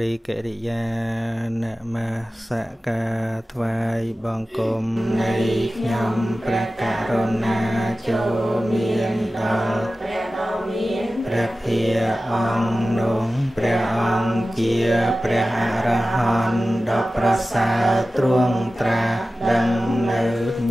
រីកិរិយានមសកាថ្វាយបង្គំនៃខ្ញុំព្រះករុណាចូលមានដល់ព្រះដ៏មានព្រះភិអង្គនោះព្រះអង្គជាព្រះអរហន្តដ៏ប្រសើរទ្រង់ត្រាស់ដឹងនៅ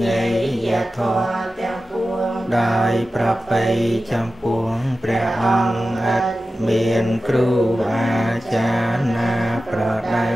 ញេយធម៌ទាំងពួងដោយប្រពៃចំពោះព្រះអង្គឥត មានគ្រូអាចារ្យណាប្រដៅ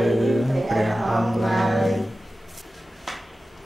ព្រះអង្គឡើយ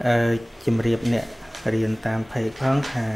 អឺជំរាបអ្នករៀនតាមភេកផងថា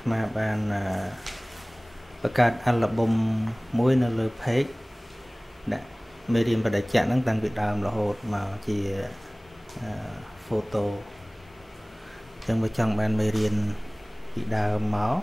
ថ្មបានបង្កើតអាល់ប៊ុមមួយនៅលើភេកដាក់មេរៀនបដិជ្ជៈហ្នឹងតាំងពីដើមរហូតមកជាហ្វូតូចឹងបើចង់បានមេរៀនពីដើមមក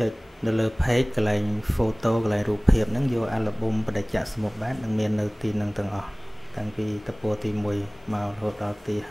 ចុច នៅលើ page កន្លែង photo កន្លែងរូបភាពហ្នឹងយកអាល់ប៊ុមបដិច្ចសមុបបាទនឹងមាននៅទីហ្នឹងទាំងអស់តាំងពីតពោទី1មករហូតដល់ទី51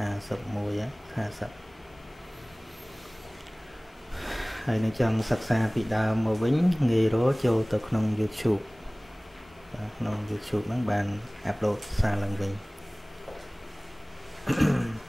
50ហើយនឹងចង់សិក្សាពីដើមមកវិញងាយរកចូលទៅក្នុង YouTube ក្នុង YouTube ហ្នឹងបានអាប់ឡូតសារឡើងវិញ Mm-hmm.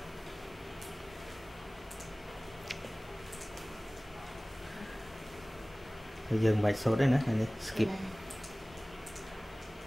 ហើយយើងមិនបាច់សូត្រទេណានេះ skip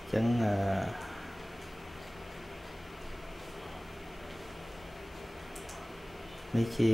អញ្ចឹងអឺនេះជា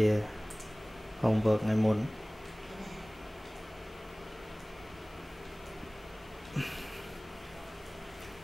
homework ថ្ងៃមុន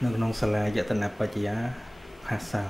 នៅក្នុងសាលាយតនបច្ចយាផាសា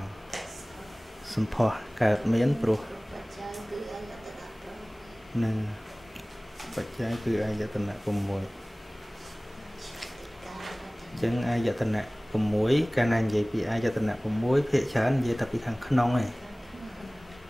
សម្ផស្សកើតមានព្រោះនឹង បច្ច័យគឺអាយតនៈ6អញ្ចឹងអាយតនៈ6កាលណានិយាយពីអាយតនៈ6ភាគច្រើននិយាយតែពីខាងក្នុងឯង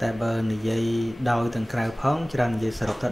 តែបើនិយាយដោយទាំងក្រៅផងច្រើននិយាយសរុបទៅ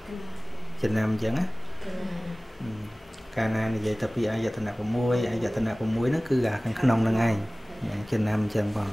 12ចំណាំអញ្ចឹងណាកាលណានិយាយតែពីអាយតនៈ6អាយតនៈ6ហ្នឹងគឺអាខាងក្នុងហ្នឹងឯងចំណាំអញ្ចឹងបង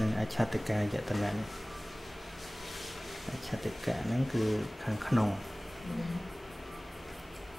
នឹងអច្ឆតកាយតនៈនេះអ ច្ឆតិកៈហ្នឹងគឺខាងក្នុង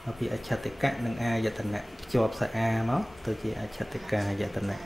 មកពីអច្ឆតិកៈនិងអាយតនៈភ្ជាប់សាអាមកទៅជាអច្ឆតិកាយតនៈ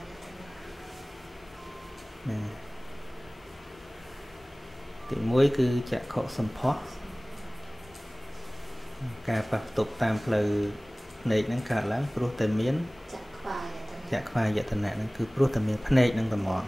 ណាទី1គឺចក្ខុសម្ផស្សការប៉ះទប់តាមផ្លូវភ្នែកហ្នឹងកើតឡើងព្រោះតែមានចក្ខវាយតនៈហ្នឹងគឺព្រោះតែមានភ្នែកហ្នឹងតែមក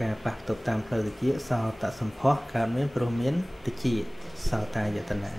ការប៉ះទប់តាមផ្លូវតិចសោតសម្ផស្សកើតមានព្រោះមានតិចសោតាយតនៈ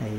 ហើយ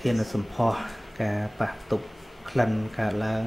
ធានសម្ផស្សការប៉ះទប់ក្លិនកើតឡើង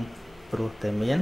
ព្រោះតែមាន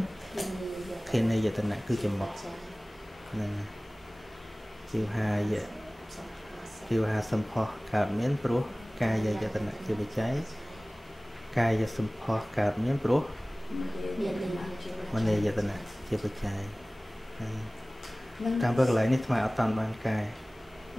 ធានយតនៈគឺចំមុខហ្នឹងជីវហាយជីវហាសម្ផស្សកើតមានព្រោះកាយយតនៈជាបច្ច័យកាយសម្ផស្សកើតមានព្រោះ មនីយតនៈជាបច្ច័យតាមពើកន្លែងនេះថ្មអត់តាន់បានកាយ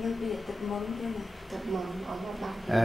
នឹងវាទឹកមុនទេណាទឹកមុនអត់បានអឺ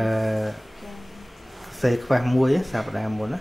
សេខ្វះមួយសប្តាហ៍មុនណា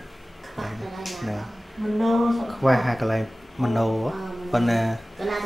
ណាមនោខ្វះហាកន្លែងមនោប៉ុន្តែ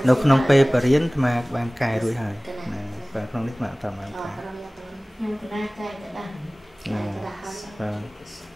នៅក្នុងពេលបរិញ្ញាថ្មបានកែរួចហើយណាបាទក្នុងនេះថ្មអត់តាន់បានកាយខ្ញុំកណ្ដាលកែកណ្ដាលណាបាទ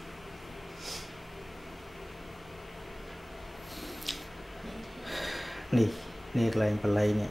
នេះនេះកន្លែងបល័យនេះ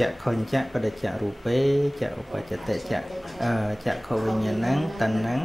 ចក្ខុញ្ចៈបដិចៈរូបេចឧបចតិចៈអឺចក្ខុវិញ្ញាណងតណ្ណង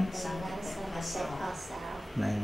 ហ្នឹង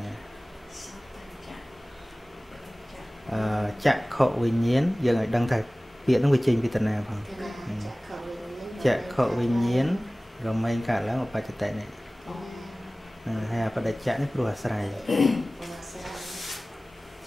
អឺចក្ខុវិញ្ញាណយើងឲ្យដឹងថាពាក្យហ្នឹងវាចេញពីតណ្ណាផងចក្ខុវិញ្ញាណរមែងកើតឡើងឧបចតិនេះហើយបដិចៈនេះព្រោះអាស្រ័យ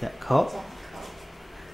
ចក្ខុ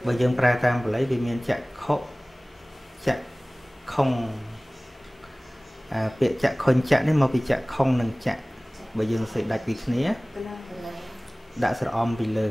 បើយើងប្រើតាមបាលីវាមានចក្ខុចក្ខុងអាពាក្យចក្ខុញចៈនេះមកពីចក្ខុងនិងចៈបើយើងសេដាច់ពីគ្នាដាក់ស្រអំពីលើ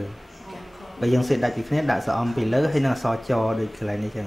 បើយើងសេដាច់ពីគ្នាដាក់ស្រអំពីលើហើយនឹងអក្សរចដូចកន្លែងនេះចឹង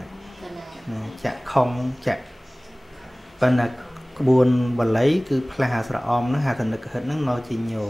ចក្ខុងចៈប៉ុន្តែក្បួនបាលីគឺផ្លាស់អាស្រអំហ្នឹងហៅថានឹកហិតហ្នឹងមកជាញោ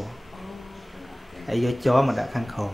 ហើយយកចមកដាក់ខាងក្រោម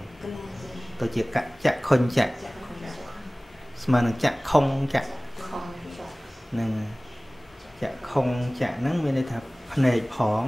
ទៅជាកចៈខុញចៈស្មើនឹងចៈខុងចៈនឹងចក្ខុងចៈហ្នឹងមានន័យថាភ្នែកផង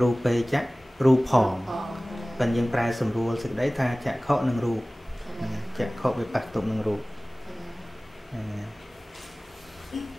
រូបេចៈរូបផងប៉ិនយើងប្រែសម្រួលសេចក្តីថាចក្ខុនិងរូបហ្នឹងចក្ខុវាប៉ះទុំនឹងរូបហ្នឹង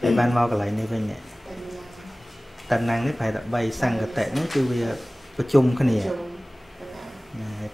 ហើយបានមកកន្លែងនេះវិញនេះតណ្ណងនេះប្រហែលតែ3សង្កតិហ្នឹងគឺវាប្រជុំគ្នាណាហើយ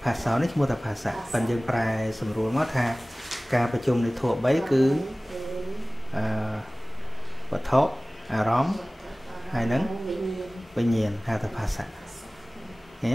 ភាសានេះឈ្មោះថាភាសាប៉ិនយើងប្រែសម្រួលមកថា ការប្រជុំនៃធម៌3គឺអឺវត្ថុអារម្មណ៍ហើយនឹងវិញ្ញាណហៅថាភាសាហ៎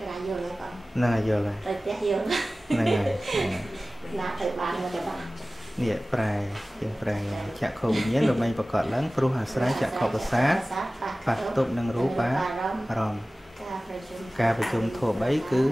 ក្រាយល់ហើយបងហ្នឹងហើយយល់ហើយទៅផ្ទះយល់ហ្នឹងហើយហ្នឹងហើយណាទៅបានមកទៅបាននេះប្រែយើងប្រែចក្ខុវិញ្ញាណរមែងប្រកបឡើងព្រោះអាស្រ័យចក្ខុប្រសាទប៉ះទុបនឹងរូបអារម្មណ៍ ការប្រជុំការប្រជុំធម៌3គឺ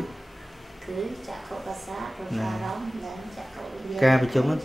គឺចក្ខុប្រសាទរំអារម្មណ៍និងចក្ខុវិញ្ញាណការប្រជុំនោះ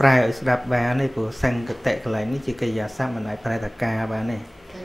ប្រែឲ្យស្ដាប់បានទេព្រោះសង្កតិកន្លែងនេះជាកិរិយាសព្ទមិនអាចប្រែថាការបានទេក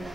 ណា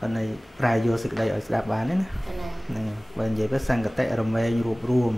ប៉ុន្តែប្រែយកសេចក្តីឲ្យស្ដាប់បានទេណាកណាហ្នឹងហើយបើនិយាយទៅសង្កតិរមែងរួបរួមរំ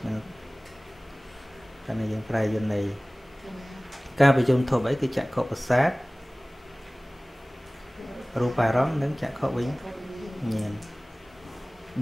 ហ្នឹងតែនេះយើងប្រែយន្តន័យកណាការប្រជុំធម៌អីគឺចក្ខុប្រសាទរូបអារម្មណ៍និងចក្ខុវិញ្ញាណ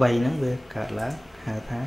3ហ្នឹងវាកើតឡើងហៅថា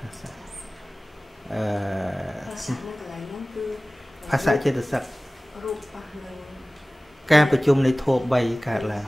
ភាសាអឺភាសានៅកន្លែងហ្នឹងគឺភាសាចេតសិករូបប៉ះនឹងការប្រជុំនៃធម៌3កើតឡើង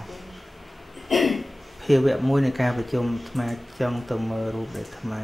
ភាវៈមួយនៃការប្រជុំអាត្មាចង់ទៅមើលរូបដែលអាត្មា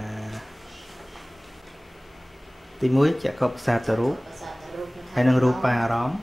ទី1ចក្ខុប្រសាទរូបភាសាទៅរូបហើយនឹងរូបាអារម្មណ៍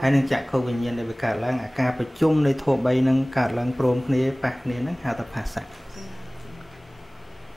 ហើយនឹងចក្ខុវិញ្ញាណដែលវាកើតឡើងអាការប្រជុំនៃធម៌3នឹងកើតឡើងព្រមគ្នាប៉ះគ្នាហ្នឹងហៅថាភាសាយល់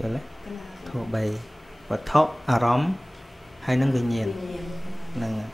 ទេកណាធម៌3វត្ថុអារម្មណ៍ហើយនឹងវិញ្ញាណវិញ្ញាណហ្នឹងហើយ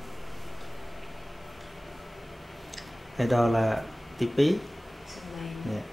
ហើយដល់ទី2សម្លេងនេះ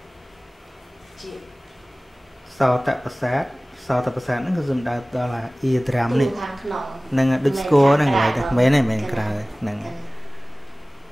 ជាសោតប្រសាទសោតប្រសាទហ្នឹងគឺសំដៅដល់អាអ៊ីដ្រាមនេះខាងក្នុងហ្នឹងហើយដូចស្គរហ្នឹងកន្លែងតែមែនទេមែនក្រៅហ្នឹង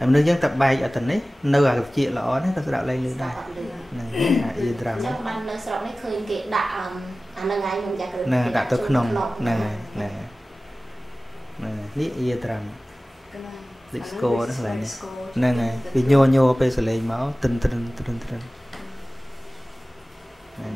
ហើយហើយមនុស្សយើងតែបែកអត់ទៅនេះនៅអាកជាល្អនេះក៏ស្ដាប់លែងលឺដែរអត់លឺហ្នឹងហើយអាអ៊ីដ្រាមអញ្ចឹងបាននៅស្រុកនេះឃើញគេដាក់អមអាហ្នឹងហើយខ្ញុំចាក់គ្រឿងហ្នឹងហើយដាក់ទៅក្នុងជុំហ្នឹងហើយហ្នឹងហើយហ្នឹងហើយនេះអ៊ីដ្រាមកណាដូចស្គរហ្នឹងកន្លែងនេះស្គរហ្នឹងហើយវាញ័រញ័រពេលសលេងមកទិនទិនទិនទិនហ្នឹងហើយ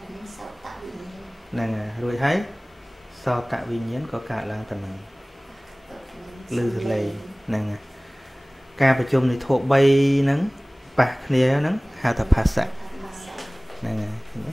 អានេះសោតវិញ្ញាណហ្នឹងហើយរួចហើយសោតវិញ្ញាណក៏កើតឡើងទៅនឹងលឺសលេងហ្នឹងហើយ ការប្រជុំនៃធម៌3ហ្នឹងប៉ះគ្នាហ្នឹងហៅថាភាសៈហ្នឹងហើយឃើញទេ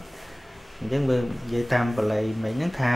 អញ្ចឹងបើនិយាយតាមបល័យមិញហ្នឹងថា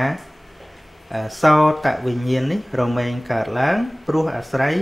អឺសោតវិញ្ញាណនេះរមែងកើតឡើងព្រោះអាស្រ័យ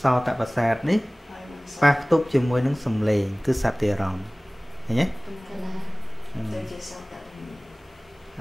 សោតប្រសាទនេះប៉ះផ្ទុបជាមួយនឹងសំឡេង គឺសត្វទារម្មណ៍ឃើញទេកណាអឺទៅជាសោតវិញ្ញាណ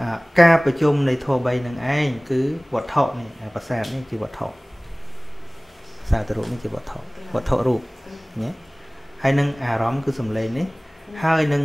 អាការប្រជុំនៃធម៌3នឹងឯងគឺវត្ថុនេះអាប្រាសាទនេះជាវត្ថុប្រា សាទរូបនេះជាវត្ថុវត្ថុរូបញ៉េហើយនឹងអារម្មណ៍គឺសំឡេងនេះហើយនឹង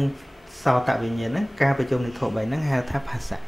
សោតវិញ្ញាណហ្នឹងការប្រជុំនៃធម៌3ហ្នឹងហៅថាភាសា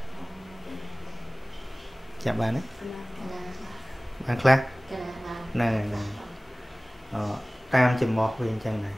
ចាប់បានទេកណាកណាបានខ្លះកណាបានហ្នឹងហើយហ្នឹងអតាមចំោះវាអញ្ចឹងដែរ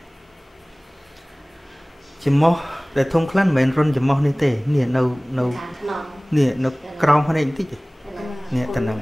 ចំោះដែលធំខ្លះមិនមែនរុនចំោះនេះទេនេះនៅនៅខាងក្នុងនេះនៅក្រោមភ្នែកបន្តិចទេកណានេះតែហ្នឹង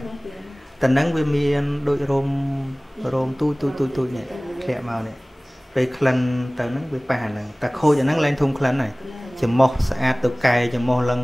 តែនឹងវាមានដូចរោមរោមទូចទូចទូចទូចនេះធ្លាក់មកនេះពេលក្លិនទៅហ្នឹងវាប៉ះអាហ្នឹងតែខូចអាហ្នឹងលែងធំក្លិនហើយចំមោះស្អាតទៅកែចំមោះឡើង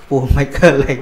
ខ្ពស់មិនកើលែង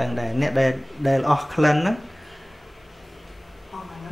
ដឹងដែរអ្នកដែលដែលអស់ក្លិនហ្នឹង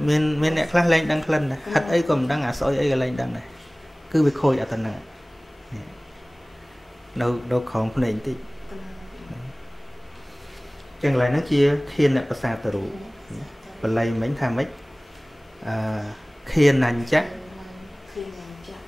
មានមានអ្នកខ្លះលែងដឹងក្លិនដែរហិតអីក៏មិនដឹងអាស្អុយអីក៏លែងដឹងដែរគឺវាខូចអត់ទៅហ្នឹងនេះនៅនៅក្រោមភ្នែកបន្តិចចឹងកន្លែងហ្នឹងជាខៀនអ្នកប្រសាទរូប បល័យមិញថាម៉េចអឺខៀនអញ្ចៈឃើញយ៉ាងចាក់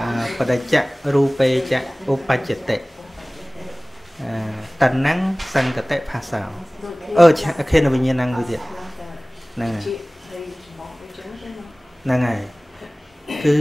អឺបដិច្ចៈរូបេចៈឧបច្ចតិអឺតណ្ណសង្កតិភាសោអឺឆខេនវិញ្ញាណមួយទៀតហ្នឹងហើយជាហើយចំអកវិញចឹងទៅណាហ្នឹងហើយគឺ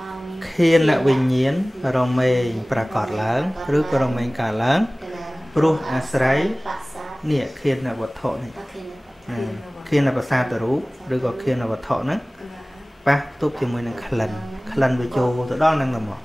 អមខៀនវិញ្ញាណរមែងប្រកាសឡើង ឬក៏រមែងកើតឡើងកណាព្រោះអាស្រ័យបាសា នេះខៀនវត្ថុនេះតាខេនអឺខៀនប្រសាទរូបឬក៏ខៀនវត្ថុហ្នឹងកណាប៉ះផ្ទុកជាមួយនឹងក្លិនក្លិនវាចូលទៅដល់ហ្នឹងហ្មង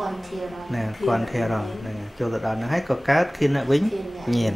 គន់ធារណាគន់ធេរងហ្នឹងហើយចូលទៅដល់ហ្នឹងហើយក៏កើតខៀនវិញញៀន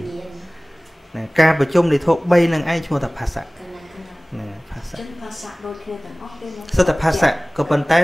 ណាការប្រជុំនៃធម៌3នឹងឯងឈ្មោះថាភាសៈកណាកណាហ្នឹងហើយភាសសៈចឹងភាសាដូចគ្នាទាំងអស់ទេសិតតែភាសៈក៏ប៉ុន្តែ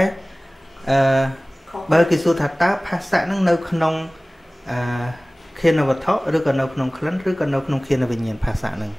អឺបើគេសួរថាតើភាសៈហ្នឹងនៅក្នុងអឺ ខេនវត្ថុឬក៏នៅក្នុងក្លិនឬក៏នៅក្នុងខេនវិញ្ញាណភាសៈហ្នឹង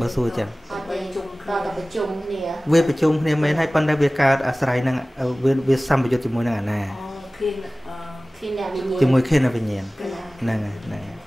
បើសួរចឹងអត់ទេជុំក៏តែប្រជុំគ្នាវាប្រជុំគ្នាមែនហើយប៉ុន្តែវាកើតអាស្រ័យនឹងវាវាសម្បយុទ្ធជាមួយនឹងអាណាអូឃើញអឺគ្នាអ្នកវិញ្ញាណជាមួយខេនវិញ្ញាណកណាហ្នឹងហើយហ្នឹងហើយ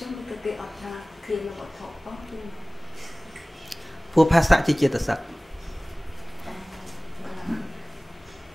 ចឹងគឺគេអត់ថាឃើញវត្ថុអស់ទេពួកភាសៈជាចេតសិក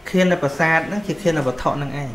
ខេនប្រសាទហ្នឹងជាខេនវត្ថុហ្នឹងឯង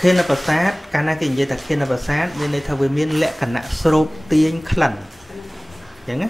ខេនប្រសាទកាលណាគេនិយាយថាខេនប្រសាទមានន័យថាវាមានលក្ខណៈស្រូបទាញក្លិនអញ្ចឹងណា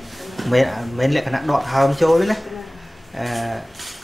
មិនមែនលក្ខណៈដកហើមចូលទេណាអឺ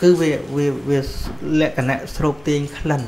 គឺវាវាវាលក្ខណៈស្រូបទាញក្លិន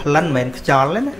ក្លិនមិនមែនខ្យល់ទេណា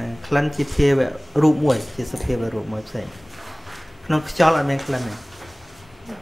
ណាក្លិនជាភាវៈរូបមួយជាសភាវៈរូបមួយផ្សេងក្នុងខ្យល់អត់មានក្លិនទេ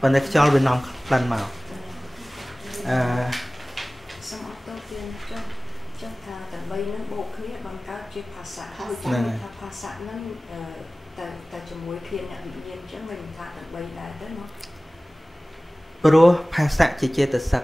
ប៉ុន្តែខ្យល់វានាំក្លិនមកអឺ សូមអត់ទៅទៀតចុះចុះថាទាំង3ហ្នឹងបូកគ្នាបង្កើតជាភាសាហើយហ្នឹងហើយថាភាសាហ្នឹងអឺតែតែជាមួយគ្នាអ្នកវិញ្ញាណអញ្ចឹងមិនថាទាំង3ដែរទេមកព្រោះភាសៈជាចេតសិក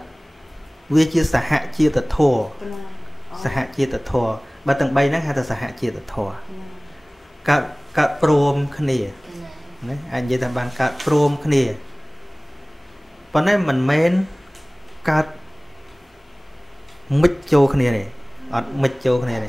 វាជាសហជាតិធម៌កណាអូសហជាតិធម៌បើទាំង3ហ្នឹងហៅថាសហជាតិធម៌កណាកើតកើតព្រមគ្នាគ្នាណាអាចនិយាយថាបានកើតព្រមគ្នាប៉ុន្តែមិនមែនកើតមិចចូលគ្នាទេ អត់មិចចូលគ្នាទេ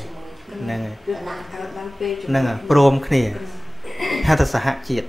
ហ្នឹងហើយគឺបានកើតបានពេលជាមួយហ្នឹងហើយព្រមគ្នាកណាហៅថាសហជាតិ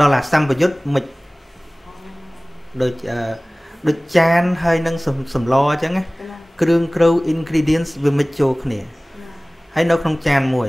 ដល់អាសម្បយុទ្ធមិចអូដូចអឺដូចចានហើយនឹងសំសម្លអញ្ចឹងណាកណាគ្រឿងក្រៅ ingredients វាមិចចូលគ្នាកណាហើយនៅក្នុងចានមួយ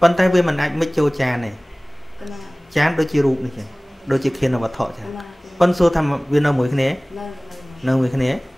ប៉ុន្តែវាមិនអាចមិចចូលចានទេកណាចានដូចជារូបនេះចឹងដូចជាធានវត្ថុចឹងកណាប៉ុន្តែសួរថាវានៅមួយគ្នានៅនៅមួយគ្នានៅ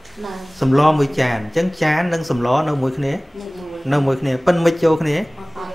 សម្លមួយចានអញ្ចឹងចាននិងសម្លនៅមួយគ្នានៅមួយនៅមួយគ្នាប៉ុន្តែមិចចូលគ្នា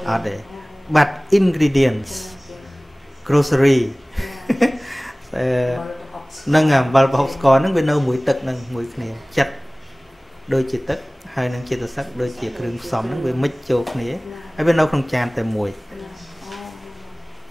អត់ទេ but ingredients grocery អឺនឹងអំបិលប្រហុកស្ករហ្នឹងវានៅមួយទឹកហ្នឹងមួយគ្នាចិត្តដូចជាទឹកហើយនឹងចិត្តសឹកដូចជាគ្រឿងផ្សំហ្នឹងវាមិចចូលគ្នាហើយវានៅក្នុងចានតែមួយកណា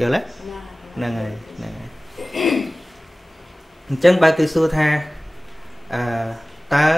អូយល់ទេកណាហ្នឹងហើយហ្នឹងហើយអញ្ចឹងបើគេសួរថាអឺ តើ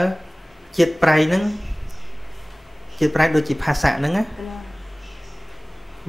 ជាតិប្រៃហ្នឹងជាតិប្រៃដូចជាភាសៈហ្នឹងណាកណា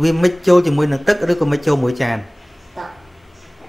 វាមិចចូលជាមួយនឹងទឹកឬក៏មិចចូលមួយចានត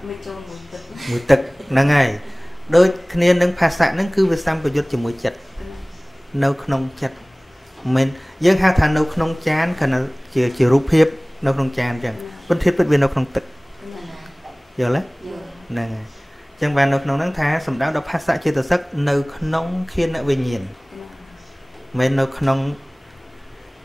មិនចូលមួយទឹកកមួយទឹកហ្នឹងហើយដូចគ្នានឹងភាសៈហ្នឹងគឺវាសម្ពយុទ្ធជាមួយចិត្តណានៅក្នុងចិត្តមិនមែនយើងហៅថានៅក្នុងចានគ្រាន់តែជាជារូបភាពនៅក្នុងចានអញ្ចឹងប៉ុន្តែពិតវានៅក្នុងទឹកកណាយល់ទេយល់ហ្នឹងហើយអញ្ចឹងបាននៅក្នុងហ្នឹងថាសំដៅដល់ភាសៈចេតសិកនៅក្នុងខៀនវិញ្ញាណកណាមិនមែននៅក្នុង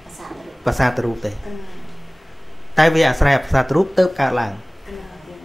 ភាសារូបប្រសាទរូបទេកណាតែវាអាស្រ័យប្រសាទរូបទៅកើតឡើងកណាទៀត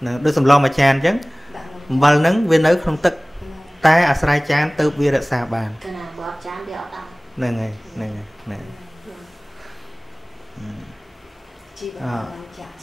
ហ្នឹងដូចសម្លមួយចានអញ្ចឹងដាក់នៅអំបិលហ្នឹងវានៅក្នុងទឹកកណាតែអាស្រ័យចានទៅវារក្សាបានកណាបើអត់ចានវាអត់ដល់ហ្នឹងហើយហ្នឹងហើយហ្នឹងហើយអឺជីវអ่าបានចាក់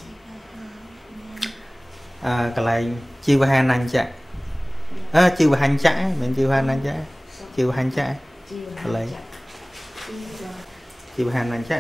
អឺកន្លែង ជីវហានញ្ញៈអើជីវហញ្ញៈមិនមែនជីវហានញ្ញៈជីវហញ្ញៈជីវកន្លែងចាក់ជីវហានញ្ញៈ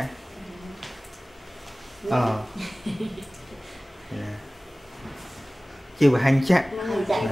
អណាជីវហញ្ញៈហ្នឹងចាក់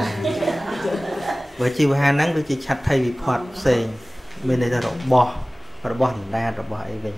បើជីវហានហ្នឹងវាជាឆាត់ថៃវិផតផ្សេងមានន័យថារបស់របស់អណ្ដាតរបស់អីវិញ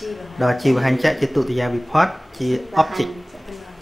ជីវដល់ជីវហញ្ញៈជាទុតិយាវិផតជា object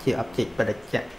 ជា object បដិច្ចៈ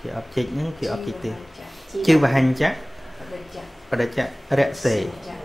ជា object ហ្នឹងជា object ទេជីវហញ្ញៈបដិចាក់បដិច្ចៈរៈសេចាក់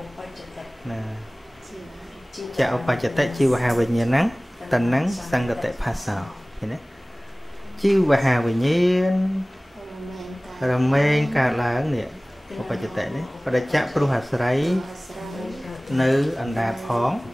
ឧបច្ចតណាជីវចៈឧបច្ចតិជីវហាវិញ្ញាណហ្នឹងតណੰសង្កតិភាសោឃើញទេជីវហាវិញ្ញាណរមែងកើតឡើងនេះឧបច្ចតិនេះបដិច្ចៈព្រោះអាស្រ័យនៅអណ្ដាតផងអ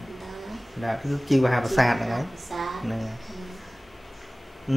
ណ្ដាតគឺជីវហាប្រសាទហ្នឹងហើយភាសាហ្នឹងហើយ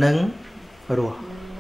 នឹងរស់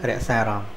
រក្សាអារម្មណ៍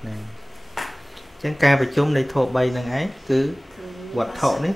ហ្នឹងអញ្ចឹងការប្រជុំនៃធម៌3ហ្នឹងឯងគឺវត្ថុនេះ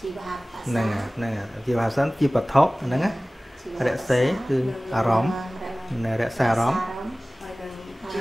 ជីវហាភាសាហ្នឹងហើយហ្នឹងហើយជីវហាសិនជាវត្ថុហ្នឹងណារសេគឺអារម្មណ៍ណែរក្សាអារម្មណ៍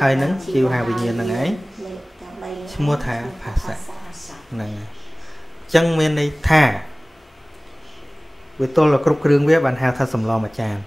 ហើយនឹងជីវហាវិញ្ញាណហ្នឹងឯងឈ្មោះថាភាសៈភាសាហ្នឹងហើយអញ្ចឹងមានន័យថា វាទល់តែគ្រប់គ្រឿងវាបានហៅថាសំឡមួយចាន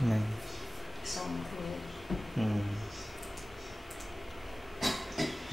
ហ្នឹងសុំគ្នាអឺ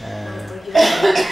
អឺបើយល់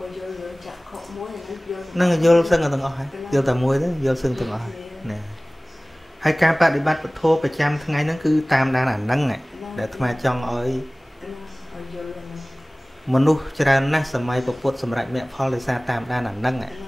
បើយល់រឿងចាក់ខកមួយអានេះយល់ហ្នឹងយល់សឹងតែទាំងអស់ហើយយល់តែមួយទៅយល់សឹងទាំងអស់ហើយណាហើយការបដិបត្តិពធប្រចាំថ្ងៃហ្នឹងគឺតាមដានអាហ្នឹងឯងដែលអាត្មាចង់ឲ្យកណាឲ្យយល់អាហ្នឹងមនុស្សច្រើនណាស់សម័យពពុទ្ធសម្រាប់មគ្គផលដោយសារតាមដានអាហ្នឹងឯងកណាបង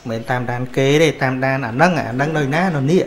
មិនមែនតាមដានគេទេតាមដានអាហ្នឹងអាហ្នឹងនៅណានៅនេះ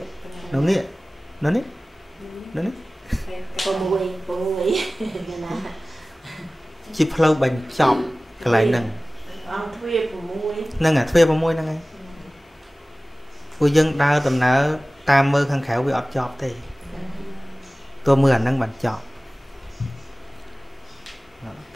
នៅនេះនៅនេះនៅនេះ6 6កណាជាផ្លូវបញ្ចប់កន្លែងហ្នឹងអង្គទ្វា6ហ្នឹងអាទ្វារ6ហ្នឹងឯងពួកយើងដើរដំណើរតាមមើលខាងក្រៅវាអត់ចប់ទេទោះមើលអាហ្នឹងបានចប់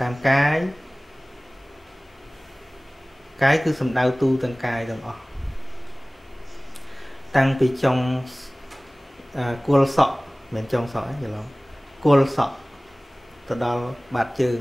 តាមកាយ កាយគឺសំដៅទូទាំងកាយទាំងអស់តាំងពីចុងអឺគល់សក់មិនមែនចុងសក់ទេច្រឡំគល់សក់ទៅដល់បាតជើង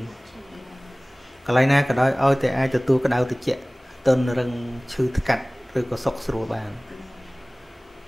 កន្លែងណាក៏ដោយឲ្យតែអាចទទួលក្តៅត្រជាក់ទន់រឹងឈឺថ្កាត់ឬក៏សុកស្រួលបាន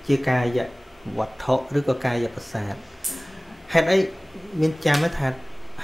ជាកាយវត្ថុឬក៏កាយប្រសាទហេតុអីមានចាំទេថា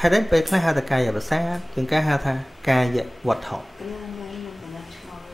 ហេតុអីពេលខ្លះហៅថាកាយប្រសាទជាងការហៅថាកាយវត្ថុ កណាមែនមិនបានឆ្ងល់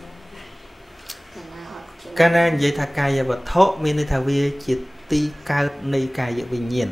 កណាអត់ កាលណានិយាយថាកាយវត្ថុមានន័យថាវាជាទីកើតនៃកាយវិញ្ញាណ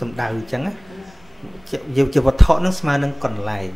សំដៅអញ្ចឹងណាជាជាវត្ថុនឹងស្មើនឹងកន្លែង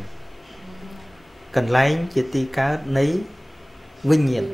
កន្លែងជាទីកើតនៃវិញ្ញាណ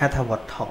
ហៅថាវត្ថុ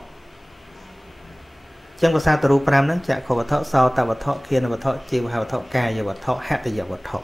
ចឹងភាសាទរូប5ហ្នឹងចក្ខុវត្ថុសោតវត្ថុខានវត្ថុជីវហវត្ថុកាយវត្ថុហតយវត្ថុ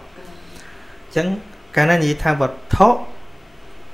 ចឹងកាលណានិយាយថាវត្ថុ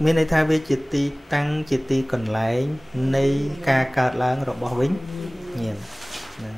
មានន័យថាវាជាទីតាំងជាទីកន្លែងនៃការកើតឡើងរបស់វិញ្ញាណណា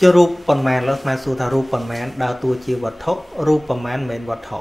ជារូបប៉ុន្មានលើស្មាសួរថារូបប៉ុន្មានដើរតួជាវត្ថុរូបប៉ុន្មានមិនមែនវត្ថុ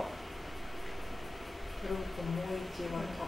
រូប6ជាវត្ថុ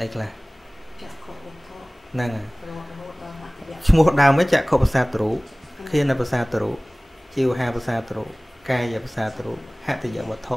អីខ្លះចាក់ខកវត្ថុហ្នឹងហើយរហូតដល់ហត្ថយៈឈ្មោះដើមវិញចក្ខុប្រសាទរូបខានប្រសាទរូបជីវហាប្រសាទរូបកាយប្រសាទរូបហតយវត្ថុ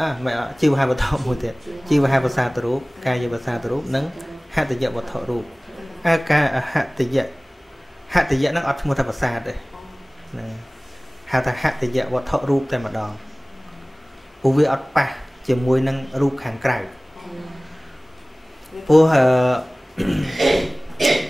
អ่ะមិនអត់ជីវហាវត្ថុមួយទៀតជីវហាប្រសាទរូបកាយប្រសាទរូបនិងហតយវត្ថុរូបអាការហតយហតយហ្នឹងអត់ឈ្មោះថាប្រសាទទេហ្នឹងហៅថាហតយវត្ថុរូបតែម្ដងព្រោះវាអត់ប៉ះជាមួយនឹងរូបខាងក្រៅព្រោះអឺ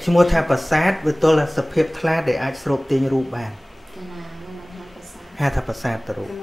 ឈ្មោះថាប្រាសាទវាទល់តែសភាពថ្លាដែលអាចស្រូបទាញរូបបានកណានឹងមិនហៅភាសាហៅថាប្រាសាទរូបកណា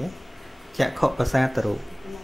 ណា ចក្ខុប្រាសាទរូបកណា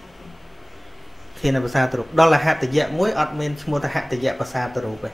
ធានប្រាសាទរូបដល់រហតយៈមួយអត់មានឈ្មោះថាហតយៈប្រាសាទរូបទេ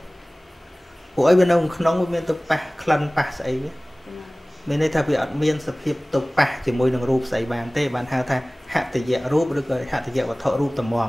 ពួកអីវានៅក្នុងវាមានទៅប៉ះក្លិនប៉ះស្អីវាកណាមានន័យថាវាអត់មានសភាពទៅប៉ះជាមួយនឹងរូបស្អីបានទេបានហៅថាហតយៈរូបឬក៏ហតយៈវត្ថុរូបត្មងកណា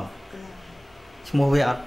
ឈ្មោះវាអត់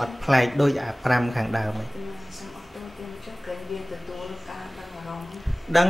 អត់ប្លែកដូចអា5ខាងដើមទេកណាសូមអត់ទោសទៀតចុះក្រែងវាទទួលការដឹងអារម្មណ៍ដឹង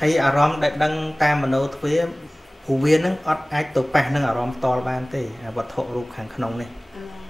ហើយអារម្មណ៍ដែលដឹងតាមមโนទ្វារ ព្រោះវានឹងអត់អាចទៅប៉ះនឹងអារម្មណ៍ផ្ទាល់បានទេអាវត្ថុរូបខាងក្នុងនេះកណា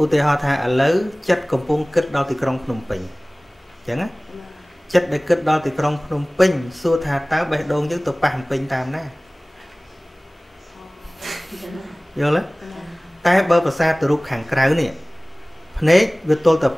ឧទាហរណ៍ថាឥឡូវចិត្តកំពុងគិតដល់ទីក្រុងភ្នំពេញអញ្ចឹងណាកណាចិត្តដែលគិតដល់ទីក្រុងភ្នំពេញសួរថាតើបេះដូងយើងទៅប៉ះភ្នំពេញតាមណាយល់ទេកណាតែបើប្រសាទទៅរូបខាងក្រៅនេះភ្នែកវាទល់តែ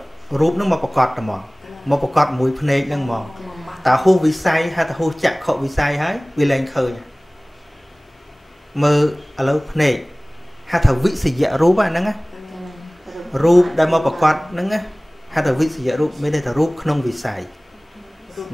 រូបនឹងមកប្រកបតែហ្មងមកប្រកបមួយភ្នែកហ្នឹងហ្មងក្នុងបាត់តើហួសវិស័យហៅថាហួសចក្ខុវិស័យហើយវាលែងឃើញហើយ មើលឥឡូវភ្នែកហៅថាវិសយៈរូបអាហ្នឹងណារូបដែលមកប្រកបហ្នឹងណាហៅថាវិសយៈរូបមានន័យថារូបក្នុងវិស័យ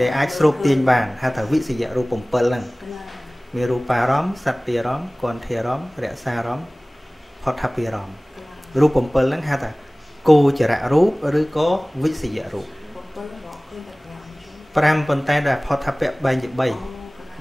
ដែលអាចស្រូបទាញបានហៅថាវិសយៈរូប7ហ្នឹងកណាមានរូបារម្មណ៍សត្តិរម្មណ៍គន្ធារម្មណ៍រសារម្មណ៍ផុតថពិរម្មណ៍កណារូប7ហ្នឹងហៅថាគោចរៈរូបឬក៏វិសយៈរូបបំពេញរកឃើញតែ5 5ប៉ុន្តែដែលផុតថពៈបែងជា3កណា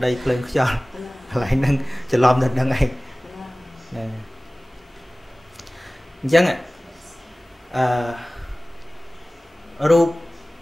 ដីភ្លើងខ្យល់កណាក ន្លែងហ្នឹងច្រឡំទៅនឹងឯងកណាណាអញ្ចឹងអឺរូប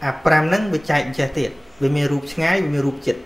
អា5ហ្នឹងវាចែកអញ្ចេះទៀតវាមានរូបឆ្ងាយវាមានរូបចិត្ត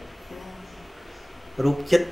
រូបចិត្ត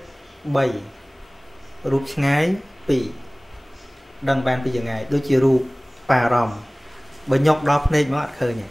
3រូបឆ្ងាយ2ដឹងបានពីយ៉ាងងាយដូចជារូបបារម្មណ៍បើញុកដល់ភ្នែកមកអត់ឃើញទេ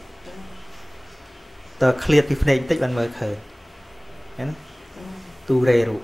តើឃ្លាតពីភ្នែកបន្តិចបានមើលឃើញឃើញទេទូរេរូប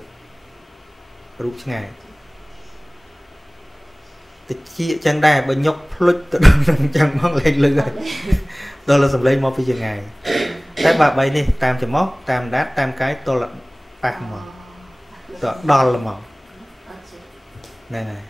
រូបឆ្ងាយតិចចឹងដែរបើញុកភ្លុចទៅដល់នឹងចឹងមកលេងលឺហើយដល់សំឡេងមកពីចងាយតែបើបីនេះតាមច្រមុះតាមដាតតាមកាយទល់ប៉ះមកទៅដល់ហ្មងអត់ជិះហ្នឹងហើយ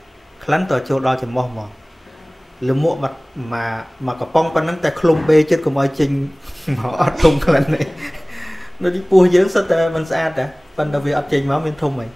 ក្លិនទៅចូលដល់ច្រមុះមកលមួកមកមកមកកំប៉ុងប៉ុណ្ណឹងតែឃ្លុំបេចិត្តកុំឲ្យចេញមកអត់ធំក្លិនទេនៅទីពោះយើងសិតតែมันស្អាតតែប៉ុន្តែវាអត់ចេញមកមានធំហី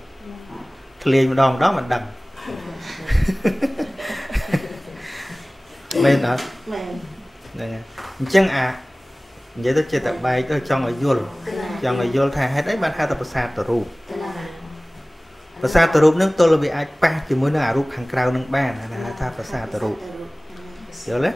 ធ្លាយម្ដងម្ដងមិនដឹងមែនអត់មែនហ្នឹងហើយអញ្ចឹងអានិយាយទៅចិត្តតែបែកទៅចង់ឲ្យយល់កណាចង់ឲ្យយល់ថាហេតុអីបានហៅថាប្រាសាទទៅរូបកណាប្រាសាទទៅរូបហ្នឹងទល់តែវាអាចប៉ះជាមួយនឹងអារូបខាងក្រៅនឹងបានអាណាហៅថាប្រាសាទទៅរូបយល់ទេ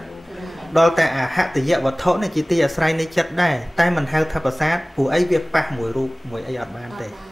ដល់តែអាហតយវត្ថុនេះជាទីអាស្រ័យនៃចិត្តដែរតែមិនហៅថាប្រាសាទព្រោះអីវាប៉ះមួយរូបមួយអីអត់បានទេកណា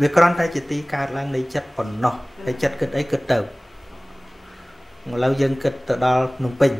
វាគ្រាន់តែជាទីកើតឡើងនៃចិត្តប៉ុណ្ណោះហើយចិត្តគិតអីគិតទៅឥឡូវយើងគិតទៅដល់ភ្នំពេញ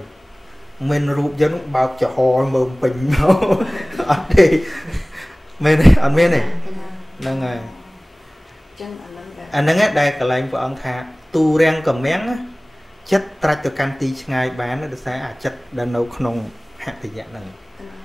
មិនរូបយើងបើកចំហមើលភ្នំពេញមកអត់ទេមែនទេអត់មានទេកណាហ្នឹងហើយចឹងអានឹងដែរអាហ្នឹងឯងដែលកន្លែងព្រះអង្គថាទូរាំងកំមាំងណាចិត្តត្រាច់ទៅកាន់ទីឆ្ងាយបានដោយសារអាចិត្តដែលនៅក្នុងហតយៈហ្នឹងកណា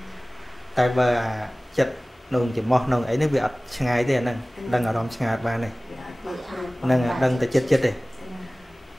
តែបើអាចិត្ត នៅចំោះក្នុងអីនេះវាអត់ឆ្ងាយទេអាហ្នឹងដឹងអារម្មណ៍ឆ្ងាយអត់បានទេវាអាចវាបើកអាចហ្នឹងហើយដឹងតែចិត្តចិត្តទេកណា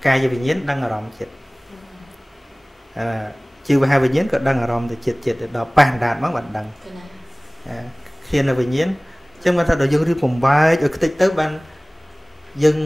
កាយវិញ្ញាណដឹងអារម្មណ៍ចិត្តអឺជីវហាវិញ្ញាណក៏ដឹងអារម្មណ៍ទៅចិត្តចិត្តទៅដល់ប៉ះអណ្ដាតមកបានដឹងកណាអឺឃានវិញ្ញាណអញ្ចឹងបានថាដល់យើងរៀបបំបែកឲ្យខ្ទេចទៅបានយើង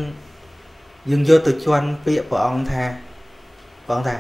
យើងយកទៅជន់ពាក្យព្រះអង្គថាព្រះអង្គថា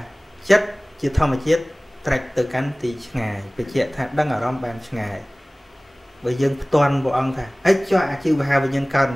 ចិត្តជាធម្មជាតិត្រាច់ទៅកាន់ទីឆ្ងាយបញ្ជាក់ថាដឹងអារម្មណ៍បានឆ្ងាយ បើយើងផ្ទាន់ព្រះអង្គថាអីចុះអាជីវហាវិញ្ញាណកើត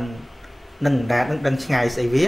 នឹងអណ្ដាតនឹងដឹងឆ្ងាយស្អីវា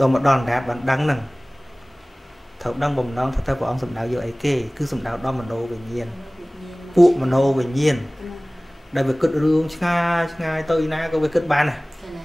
ដល់មកដល់អណ្ដាតបានដឹងហ្នឹងត្រូវដឹងបំណងថាតើព្រះអង្គសំដៅយកអីគេគឺសំដៅដល់មโนវិញ្ញាណ ពួកមโนវិញ្ញាណ កណា ដែលវាគិតរឿងឆ្ងាយឆ្ងាយទៅឯណាក៏វាគិតបានដែរ កណា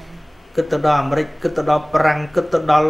គិតទៅដល់អាមេរិកគិតទៅដល់ប្រាំងគិតទៅដល់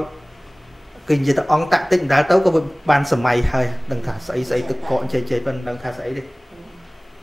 គេនិយាយទៅអង្គតាក់តិចដល់ទៅក៏វាបានសម័យហើយដឹងថាស្អីស្អីទឹកកកចេះចេះប៉ុណ្ណឹងដឹងថាស្អីទេយល់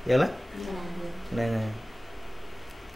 ទេ កណា ហ្នឹងហើយ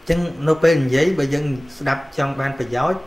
អញ្ចឹងនៅពេលនិយាយបើយើងស្ដាប់ចង់បានប្រយោជន៍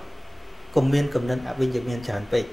កុំមានកំណត់អវិជ្ជមានច្រើនពេក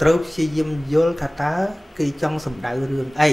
ត្រូវព្យាយាមយល់ថាតើគេចង់សំដៅរឿងអី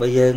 បើយើង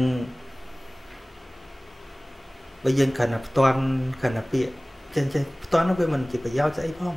បើយើងគ្រាន់តែផ្ទាន់គ្រាន់តែពាក្យចឹងចេះផ្ទាន់នោះវាមិនជាប្រយោជន៍ស្អីផង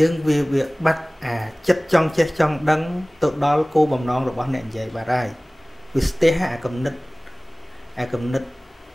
យើងវាវាបាត់អាចិត្តចង់ចេះចង់ដឹងទៅដល់គោលបំណងរបស់អ្នកនិយាយបាត់ហើយវាស្ទះអាកំណត់ អាកំណត់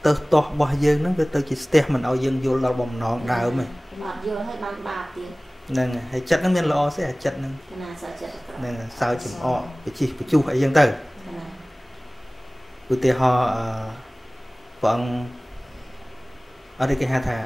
ទៅតោះរបស់យើងហ្នឹងវាទៅជាស្ទះមិនឲ្យយើងយល់ដល់បំណងដើមហ្នឹងអត់យល់ឲ្យបានបាបទៀតហ្នឹងហើយហើយចិត្តហ្នឹងមានល្អស្អីអាចិត្តហ្នឹងកណាសើចិត្តប្រហ្នឹងហើយសើចចំអកបជិះបជុះអីចឹងទៅកណាឧទាហរណ៍អឺព្រះអង្គអត់ទេគេហៅថា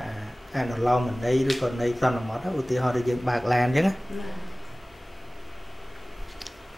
អនុឡោមន័យឬក៏ន័យសន្មតឧទាហរណ៍ដែលយើងបើកឡានអញ្ចឹងណា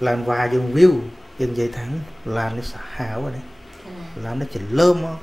ឡានវ៉ាយើងវីវយើងនិយាយថាឡាននេះសាហាវណាកណា ឡាននេះច្លើមមក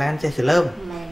ឡានចេះច្លើមមែន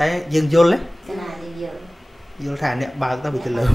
តែយើងយល់ទេកណាយើងយល់យល់ថាអ្នកបើកទៅវាច្លើម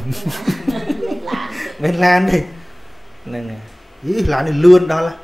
មិនឡានមិនឡានទេហ្នឹងហើយយីឡាននេះលឿនដល់ហ៎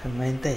ថាមែនទេ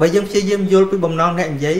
បើយើងព្យាយាមយល់ពីបំណងអ្នកនិយាយ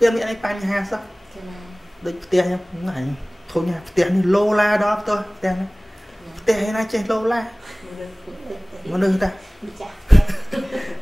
វាមានអីបញ្ហាសោះកណាដូចផ្ទះខ្ញុំហ្នឹងអញធុញណាផ្ទះនេះឡូឡាដល់ផ្ទះផ្ទះនេះផ្ទះឯណាចេះឡូឡាមនុស្សតាម្ចាស់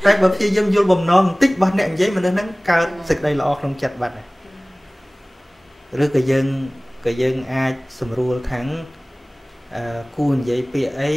តែបើព្យាយាមយល់បំណងបន្តិចរបស់អ្នកនិយាយមនុស្សហ្នឹងកើតសេចក្តីល្អក្នុងចិត្តបាត់ហើយឬក៏យើងក៏យើងអាចស្រួលថាងអឺគួរនិយាយពាក្យអី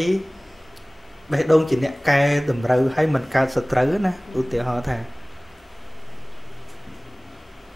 បេះដូងជាអ្នកកែតម្រូវឲ្យមិនកើតសត្រូវណាឧទាហរណ៍ថា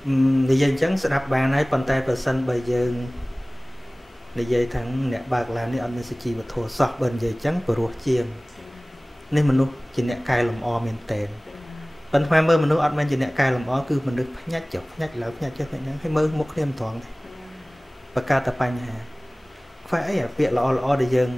អឺនិយាយអញ្ចឹងស្ដាប់បានហើយប៉ុន្តែប្រសិនបើយើងនិយាយថាអ្នកបើកឡាននេះអត់មានសុជីវធម៌សោះបើនិយាយអញ្ចឹងព្រោះជាង នេះមនុស្សជាអ្នកកែលម្អមែនតើប៉ុន្តែមើលមនុស្សអត់មែនជាអ្នកកែលម្អគឺមនុស្សភ្ញាច់ចុះភ្ញាច់ឡើងភ្ញាច់ចុះភ្ញាច់ឡើងហើយមើលមុខគ្នាមិនត្រង់ទេបង្កើតតែបញ្ហាខ្វះអីអាពាក្យល្អល្អៗដែលយើង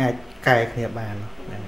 អាចកែគ្នាបានហ្នឹង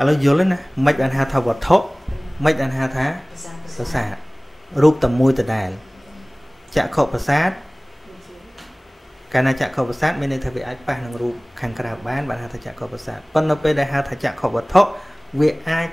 ឥឡូវយល់ហើយណាមិនបានហៅថាវត្ថុមិនបានហៅថាភាសាភាប្រាសាទរូបតែមួយដដែលចក្ខុប្រាសាទ កាលណាចក្ខុប្រាសាទមានន័យថាវាអាចប៉ះនឹងរូបខាងក្រៅបានបានហៅថាចក្ខុប្រាសាទប៉ុន្តែនៅពេលដែលហៅថាចក្ខុវត្ថុវាអាច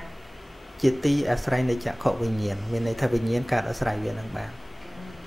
ជាទីអាស្រ័យនៃចក្ខុវិញ្ញាណមានន័យថាវិញ្ញាណកើតអាស្រ័យវានឹងបាន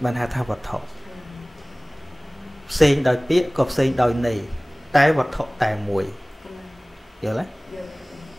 បានហៅថាវត្ថុផ្សេងដោយពាក្យក៏ផ្សេងដោយន័យតែវត្ថុតែមួយយល់ទេយក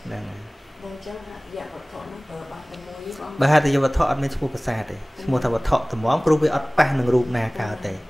ហ្នឹងហើយបងចឹងអរិយវត្ថុហ្នឹងប្រើបាត់តែមួយបងបើហៅថាវត្ថុអត់មានឈ្មោះភាសាទេឈ្មោះថាវត្ថុត្មងព្រោះវាអត់ប៉ះនឹងរូបណាកើតទេហើយបើ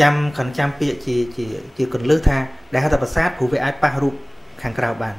ចាំខនចាំពាក្យជាជាជាកន្លឹះថាដែលហៅថាប្រាសាទព្រោះវាអាចប៉ះរូបខាងក្រៅបាន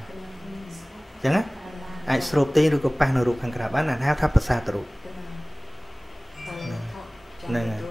អញ្ចឹងណាអាចស្រូបទេឬក៏ប៉ះនៅរូបខាងក្រៅបានអាហៅថាប្រាសាទរូបហ្នឹងហើយ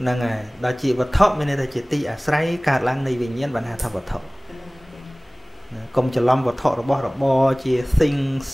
ហ្នឹងហើយដល់ជាវត្ថុមានន័យថាជាទីអាស្រ័យកើតឡើងនៃវិញ្ញាណបានហៅថាវត្ថុណាកុំច្រឡំវត្ថុរបស់របរជា things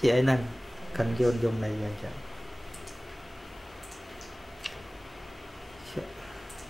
ជាអីហ្នឹងកិនយល់យំនៃវាអញ្ចឹង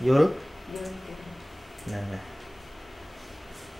យល់ហ្នឹងហើយ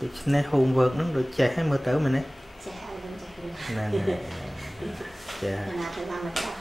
ដូច្នេះ homework ហ្នឹងដូចចេះហើយមើលទៅមែនទេចេះឲ្យនឹងចេះរឿងហ្នឹងហើយចេះខណៈទៅឡើងមកចាស់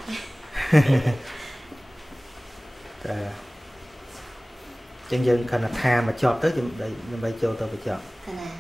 តើចឹងយើងគ្រាន់តែថាមកចប់ទៅដើម្បីដើម្បីចូលទៅបញ្ចប់ខណៈ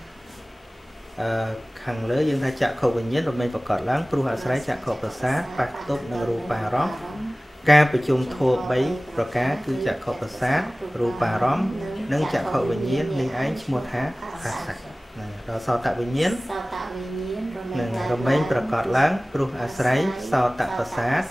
អឺខាងលើយើងថាចក្ខុវិញ្ញាណរមែងប្រកបឡើងព្រោះអាស្រ័យចក្ខុប្រសាទប៉ះទប់នឹងរូបារម្មណ៍ ការប្រជុំធម៌3ប្រការគឺចក្ខុប្រសាទរូបារម្មណ៍និងចក្ខុវិញ្ញាណនេះឯងឈ្មោះថាអាសៈហ្នឹងដល់សោតវិញ្ញាណសោតវិញ្ញាណរមែនឹងងរមែងប្រកបឡើងព្រោះអាស្រ័យសោតប្រសាទ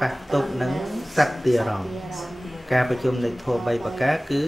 ប៉ះទប់នឹងសត្វទារម្មណ៍ការប្រជុំនៃធម៌3ប្រការគឺ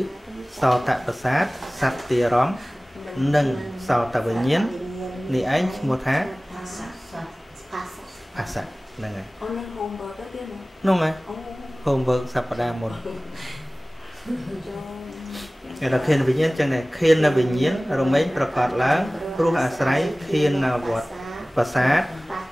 សោតប្រសាទសត្វទារម្មណ៍និងសោតវិញ្ញាណនេះឯងឈ្មោះថាផាសអាសៈហ្នឹងហើយអូននឹងហូមបើទៅ ទៀតណាហ្នឹងហើយអូ homework សប្តាហ៍មុនចូលគេថាខៀនវិញ្ញាណចឹងដែរខៀននៅវិញ្ញាណរមែងប្រកបឡើងព្រោះអាស្រ័យខៀននៅវត្តប្រាសាទ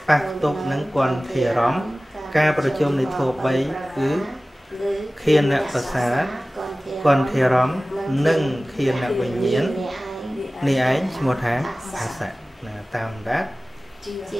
ប៉ះទប់នឹងគន្ធធារម្មណ៍ការប្រជុំនៃធម៌3គឺខៀនអ្នកប្រាសាទគន្ធធារម្មណ៍និងខៀនអ្នកវិញ្ញាណនេះឯងឈ្មោះថាអាសៈណាតាមដាត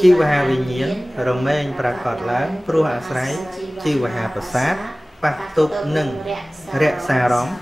ជីវហាវិញ្ញាណរមែងប្រកបឡើងព្រោះអាស្រ័យជីវហាប្រាសាទប៉ះទប់នឹងរក្សាអារម្មណ៍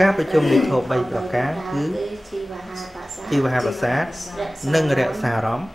ការប្រជុំនៃធម៌3ប្រការគឺជីវហាប្រាសាទនិងរក្សាអារម្មណ៍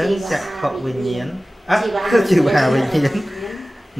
និងចក្ខុវិញ្ញាណអត់គឺជីវហាវិញ្ញាណ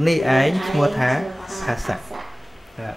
នេះឯងឈ្មោះថាភាសៈ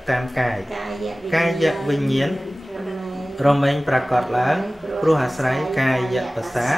តាមកាយកាយវិញ្ញាណរមែងប្រកបឡើងព្រោះអាស្រ័យកាយប្រសាទ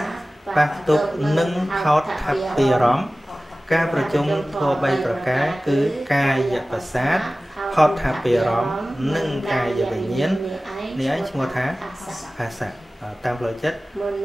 ប៉ះទប់និងថោតថាពីអារម្មណ៍ការប្រជុំធម៌3ប្រការគឺកាយប្រសាទផោតថាពីអារម្មណ៍និងកាយវិញ្ញាណនេះឯងឈ្មោះថាភាសៈតាមផ្លូវចិត្ត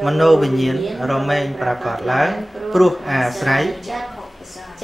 មโนវិញ្ញាណរមែងប្រកបឡើងព្រោះអាស្រ័យ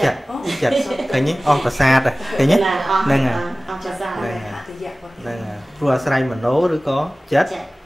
ចិត្តចិត្តឃើញទេអស់ប្រសាទហ៎ឃើញទេ ហ្នឹងហើយ អង្កសា ហ្នឹង អតិយវត្ថុ ហ្នឹងហើយព្រោះអាស្រ័យមโนឬក៏ចិត្ត ចិត្ត អឺ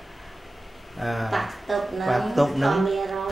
បាក់តុបនឹងបាក់ទប់នឹង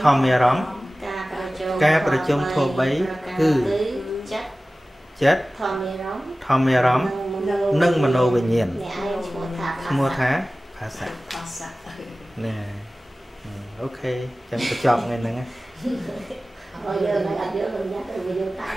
ធម្មអារម្មណ៍ការប្រជុំការប្រជុំធម៌បីគឺចិត្តចិត្តធម្មអារម្មណ៍ធម្មអារម្មណ៍និងមโนវិញ្ញាណអ្នកឯងឈ្មោះថាឈ្មោះថាភាសៈភាសាណែអូខេចាំបញ្ចប់ថ្ងៃហ្នឹងណាអរយើងអត់យើងរញ៉ាត់ទៅយើងតែ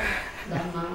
ដល់មក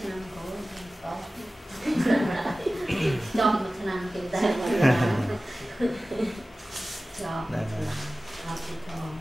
ឆ្នាំកូនតោះចំមួយឆ្នាំគេតែចប់ហ្នឹងហើយអត់ទីថង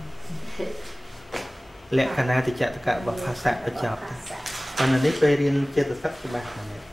លក្ខណៈតិចតកៈរបស់ភាសៈបញ្ចប់ទៅប៉ុន្តែនេះពេលរៀនចិត្តសឹកច្បាស់ហ្នឹងឯង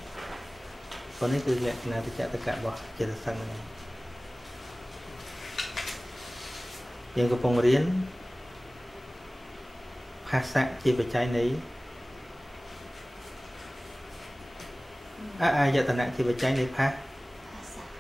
ប៉ុន្តែនេះគឺលក្ខណៈតិចតកៈរបស់ចិត្តសឹកហ្នឹងឯងយើងកំពុងរៀនភាសៈជាបច្ច័យនៃ អអាយតនៈជាបច្ច័យនៃផា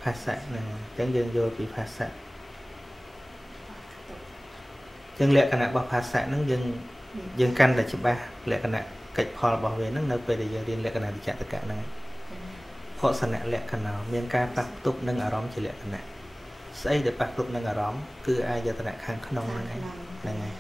ភាសៈហ្នឹងអញ្ចឹងយើងយល់ពីភាសៈអញ្ចឹងលក្ខណៈរបស់ភាសៈហ្នឹងយើងយើងកាន់តែច្បាស់លក្ខណៈកិច្ចផលរបស់វាហ្នឹងនៅពេលដែលយើងរៀនលក្ខណៈវិចតកៈហ្នឹងផសនៈលក្ខណៈមានការប៉ះទប់នឹងអារម្មណ៍ជាលក្ខណៈស្អីដែលប៉ះទប់នឹងអារម្មណ៍គឺអាយតនៈខាងក្នុងហ្នឹងឯងហ្នឹងហើយ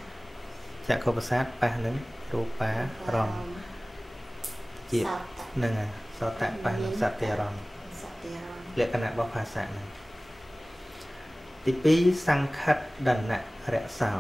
ចក្ខុប្រសាទប៉ះនឹងរូបារម្មណ៍ជាហ្នឹងហើយ សតៈប៉ះនឹងសត្វទេអារម្មណ៍សត្វទីរំលក្ខណៈរបស់ភាសាហ្នឹងទី2សង្ខិតដណៈរសោ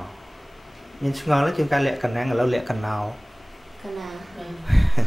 មានឆ្ងល់ទេជួនកាលលក្ខណៈឥឡូវលក្ខណោកណា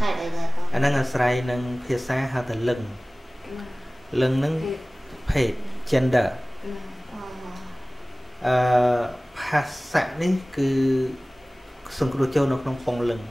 ខែអីដែរតអាហ្នឹងអាស្រ័យនឹងភាសាហៅថាលឹងលឹងហ្នឹងភេទភេទ gender កណាអអឺភាសានេះគឺសង្គ្រោះចូលនៅក្នុងពងលឹង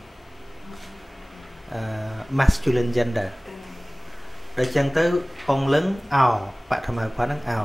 អឺ masculine gender កណា ដល់ចឹងទៅពងលឹងអោបឋមវិផតហ្នឹងអោ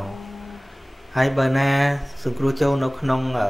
ហើយបើណាសង្គ្រោះចូលនៅក្នុងអឺ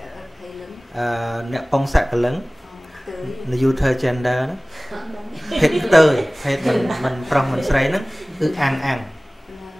អត់ភ័យលឹងអឺអ្នកពងសកលឹងទៅ neuter gender ហ្នឹងអត់ដឹងភេទខ្ទើយភេទមិនមិនប្រុសមិនស្រីហ្នឹងគឺអាំងអាំងកណា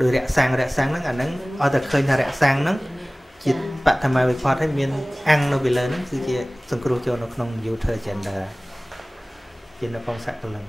ដោយរក្សាំងរក្សាំងហ្នឹងអាហ្នឹងអត់តែឃើញថារក្សាំងហ្នឹងជាបឋមវិផតហើយមានអាំងនៅពីលើហ្នឹងគឺជាសង្គ្រោះចូលនៅក្នុង neuter gender ជានៅពងសកលឹង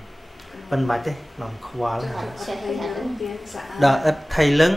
ប៉ុន្តែមិនបាច់ទេនាំខ្វល់ហើយចេះភ័យលឹងវាស្អាតដល់ឥតថៃលឹង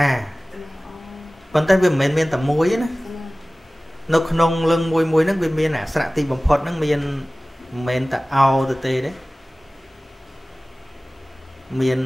អាកណាអូប៉ុន្តែវាមិនមែនមានតែមួយទេណាកណានៅក្នុងលឹងមួយមួយហ្នឹងវាមានអាស្រៈទីបំផុតហ្នឹងមានមិនមែនតែអោទៅទេទេមាន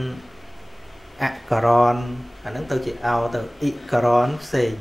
អករណអាហ្នឹងទៅជាអោទៅអ៊ីករណផ្សេង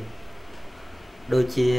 ដូចជា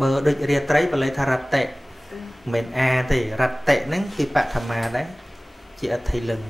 បើដូចរាត្រីបល័យថារតៈមិន មែនអាទេរតៈហ្នឹងគឺបឋមាដែរជាអធិលឹង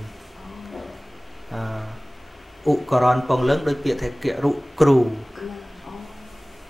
អឧករណពងលឹងដូចពាក្យថាគរុគ្រូកណាអូ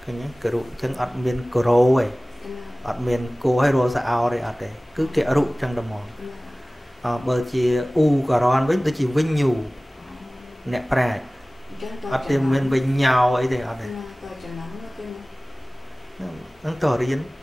ឃើញទេគរុអញ្ចឹងអត់មានក្រោទេកណាអត់មានគោឲ្យរស់សអោទេអត់ទេគឺគរុអញ្ចឹងតែហ្មងកណាអបើជាអ៊ូករណវិញដូចជាវិញ្ញូអ្នកប្រាជ្ញចឹងតអត់ទេមានវិញ្ញោអីទេអត់ទេកណាតចំណាំទៅគេណាហ្នឹងតើរៀនកណា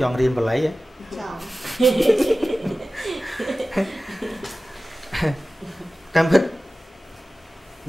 ចង់រៀនបល័យហ៎ចង់តាមពិត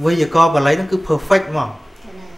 វេយ្យាករណ៍បល័យហ្នឹងគឺ perfect ហ្មងកណា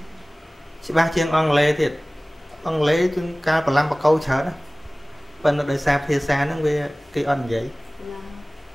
ច្បាស់ជាងអង់គ្លេសទៀតអង់គ្លេសជាងការបលាំងបកោច្រើនណាប៉ុន្តែដោយសារភាសាហ្នឹងវាគេអត់និយាយកណា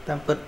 តាមពិត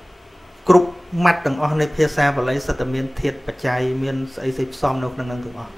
គ្រប់ម៉ាត់ទាំងអស់នៃភាសាបាលីសិតតែមានធាតុបច្ច័យមានស្អីស្អីផ្សំនៅក្នុងហ្នឹងទាំងអស់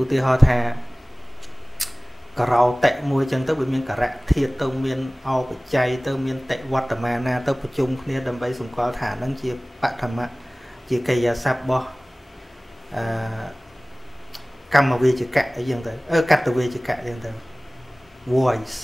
ឧទាហរណ៍ថា ករោតៈមួយចឹងទៅវាមានករៈធាតុទៅមានអោបច្ច័យទៅមានតិវត្តមានាទៅប្រជុំគ្នាដើម្បីសម្គាល់ថាហ្នឹងជាបឋមៈជាកិរិយាសព្ទរបស់អឺកម្មវិជ្ជកៈអីចឹងទៅអឺកតវិជ្ជកៈចឹងទៅ voice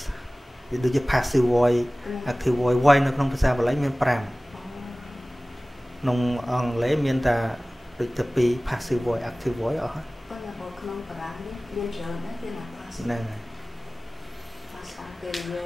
វាដូចជា passive voice កណា active voice voice នៅក្នុងភាសាបាលីមាន5ក្នុងអង់គ្លេសមានតែដូចទៅពីរ passive voice active voice អស់ហើយប៉ុន្តែបើក្នុងបារាំងនេះមានច្រើនណាស់គេណាប៉ាស ហ្នឹងហើយប៉ាសអង្គគេយើ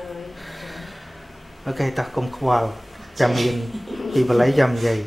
អូខេតោះកុំខ្វល់ចាំមានពីបាលីចាំនិយាយ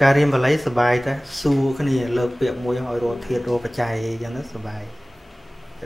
ការរៀនបាលីសប្បាយតាសួរគ្នាលើកពាក្យមួយឲ្យរកធាតរកបច្ច័យអញ្ចឹងទៅសប្បាយ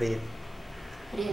រៀន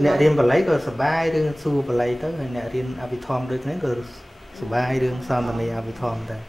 អ្នករៀនបាលីក៏សប្បាយរឿងសួរបាលីទៅហើយអ្នករៀនអភិធម្មដូចគ្នាក៏សប្បាយរឿងសន្តានាអភិធម្មដែរ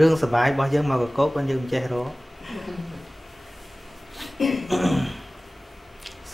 រឿងសប្បាយរបស់យើងមកកកោប៉ុន្តែយើងមិនចេះរក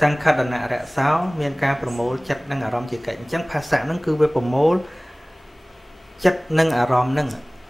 សង្ខតនៈរសោមានការប្រមូលចិត្តនិងអារម្មណ៍ជាកិច្ចអញ្ចឹងភាសាហ្នឹងគឺវាប្រមូលចិត្តនិងអារម្មណ៍ហ្នឹង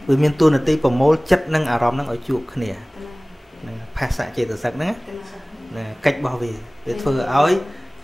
វាមានទួនាទីប្រមូលចិត្តនិងអារម្មណ៍ហ្នឹងឲ្យជួបគ្នាកណាហ្នឹងភាសាចេតសិកហ្នឹងកណាណាកិច្ចរបស់វាវាធ្វើឲ្យ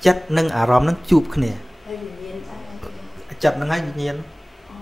ចិត្តនិងអារម្មណ៍ហ្នឹងជួបគ្នាហើយវិញ្ញាណអីចិត្តហ្នឹងហើយវិញ្ញាណអូ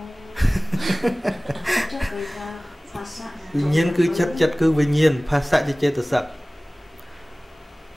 ចុះគេថាភាសាវិញ្ញាណគឺចិត្តចិត្តគឺវិញ្ញាណភាសាជាចេតសិក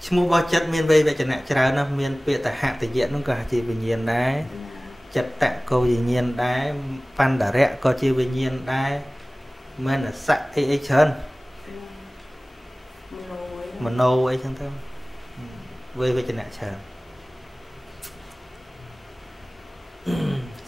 ឈ្មោះរបស់ចិត្តមានវេយវចនៈច្រើនណាស់មានពាក្យតហតយៈហ្នឹងក៏ជាវិញ្ញាណដែរចិត្តៈក៏វិញ្ញាណដែរបណ្ដរៈក៏ជាវិញ្ញាណដែរមិនស័កអីអីច្រើនមនោឯមโนអីចឹងទៅវេវចនៈច្រើន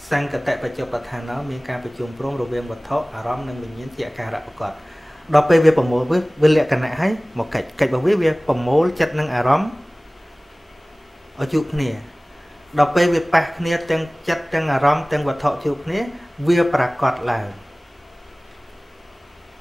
សង្កតបច្ចុប្បដ្ឋានោមានការប្រជុំព្រមរវាងវត្ថុអារម្មណ៍និងវិញ្ញាណជាអាការៈប្រកប ដល់ពេលវាប្រមូលវាវាលក្ខណៈហើយមកកិច្ចកិច្ចរបស់វាវាប្រមូលចិត្តនិងអារម្មណ៍ឲ្យជួបគ្នាដល់ពេលវាប៉ះគ្នាទាំងចិត្តទាំងអារម្មណ៍ទាំងវត្ថុជួបគ្នាវាប្រកបឡើង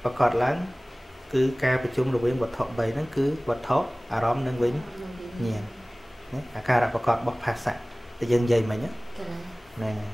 ប្រកបឡើងគឺការប្រជុំរវាងវត្ថុ3ហ្នឹងគឺវត្ថុអារម្មណ៍និងវិញ្ញាណណាអាការៈប្រកបរបស់ភាសាដែលយើងនិយាយមិញណាកណាហ្នឹងហើយ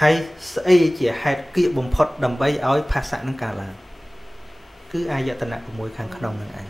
ហើយស្អីជាហេតុគៀកបំផុតដើម្បីឲ្យភាសានឹងកើតឡើង គឺអាយតនៈ6ខាងក្នុងហ្នឹងឯង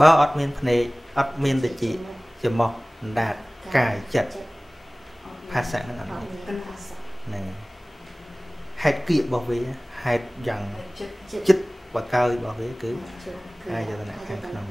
បើអត់មានភ្នែកអត់មានតិចច្រមុះអណ្ដាតកាយចិត្តភាសានឹងអត់មានកណាសាហ្នឹងហើយហេតុគៀករបស់វាហេតុយ៉ាងចិត្តចិត្តបកើយរបស់វាគឺអាយតនៈខាងក្នុង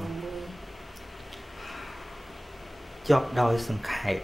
ជាប់ដោយសង្ខេប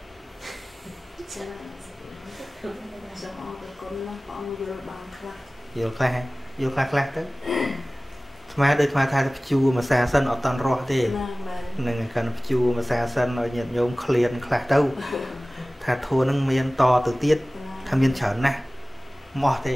ច្រើនសូមអរគុណណាស់ព្រះអង្គយល់បានខ្លះយល់ខ្លះយល់ខ្លះខ្លះទៅ ខ្មែរដូចខ្មែរថាព្យួរមួយសាសិនអត់តន់រស់ទេហ្នឹងកាន់ព្យួរមួយសាសិនឲ្យញាតញោមឃ្លានខ្លះទៅថាធัวនឹងមានតទៅទៀតថាមានច្រើនណាស់មោះទេ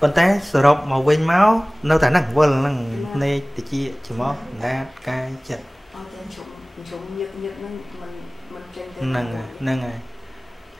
ប៉ុន្តែសរុបមកវិញមកនៅតែហ្នឹងវល់ហ្នឹងនៃតិចច្មោះណាតកាយចិត្តអត់ទាំងជុំជុំញឹកញឹកហ្នឹងមិនមិនចេញទៅហ្នឹងហ្នឹងហើយ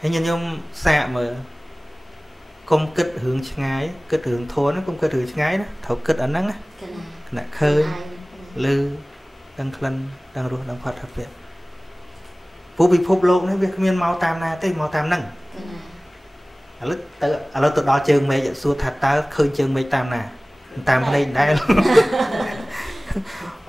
ហើយញាតញោមសាកមើល កុំគិតរឿងឆ្ងាយគិតរឿងធัวហ្នឹងកុំគិតរឿងឆ្ងាយណាត្រូវគិតអាហ្នឹងណាកណាគណៈឃើញឮដឹងក្លិនដឹងរសដឹងផាត់ថាពាក្យពួកពិភពលោកនេះវាគ្មានមកតាមណាទេមកតាមហ្នឹងកណាឥឡូវទៅឥឡូវទៅដល់ជើងមេឃសួរថាតើឃើញជើងមេឃតាមណាតាមភ្នែកដែរ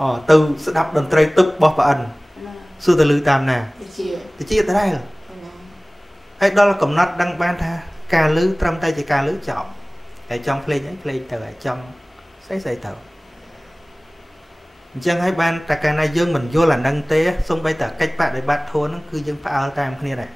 អូទៅស្ដាប់តន្ត្រីទឹករបស់ប្រអិនណាសួរទៅឮតាមណាទៅជាទៅជាទៅដែរកណាហើយដល់កំណត់ដឹងបានថា ការឮត្រឹមតែជាការឮចប់តែចង់ភ្លេងអីភ្លេងទៅហើយចង់ស្អីស្អីទៅអញ្ចឹងហើយបានតែកាលណាយើងមិនយល់អានឹងទេសូម្បីតែកិច្ចបដិបត្តិធម៌ហ្នឹងគឺយើងផ្អើលតាមគ្នាដែរ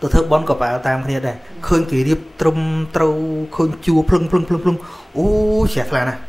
ទៅធ្វើបន់ក៏ផ្អើលតាមគ្នាដែរឃើញគេរៀបត្រឹមត្រូវឃើញជួរភ្លឹងភ្លឹងភ្លឹងភ្លឹងអូជ្រះថ្លាណាស់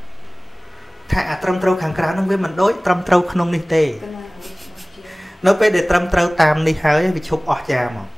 ថាអាត្រឹមត្រូវខាងក្រៅហ្នឹងវាមិនដូចត្រឹមត្រូវក្នុងនេះទេកណាជានៅពេលដែលត្រឹមត្រូវតាមនេះហើយវាឈប់អស់ចាមកកណា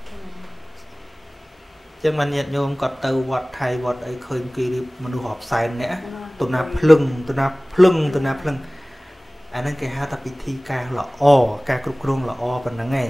ចឹងបានញាតិញោមគាត់ទៅវត្តថៃវត្តអីឃើញគេរៀបមនុស្សរាប់សែននាក់ណាទៅណាភ្លឹងទៅណាភ្លឹងទៅណាភ្លឹងអាហ្នឹងគេហៅថាពិធីការល្អការគ្រប់គ្រងល្អប៉ុណ្ណឹងឯង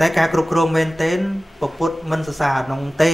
តែការគ្រប់គ្រងមែនទែនពពុទ្ធមិនសរសើរក្នុងទេ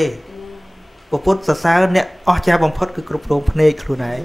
ពពុទ្ធសរសើរអ្នកអស្ចារ្យបំផុតគឺគ្រប់គ្រងភ្នែកខ្លួនឯង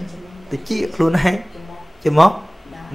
តិចខ្លួនឯងជាមក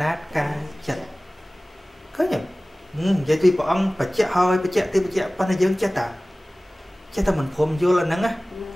ណាតកាយចិត្តឃើញទេហឹមនិយាយពីព្រះអង្គបច្ចៈហើយបច្ចៈទីបច្ចៈប៉ុន្តែយើងចេះតា ចេះតែមិនព្រមយល់អាហ្នឹងណា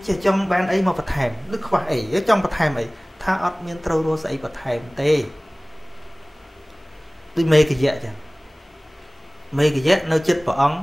ចេះចង់បានអីមកបន្ថែមឬខ្វះអីចង់បន្ថែមអីថាអត់មានត្រូវរស់ស្អីបន្ថែមទេដូចមេកយៈចឹងមេកយៈនៅចិត្តព្រះអង្គ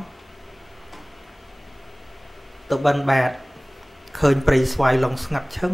ទៅបិណ្ឌបាតឃើញព្រៃស្វាយឡងស្ងាត់ឈឹង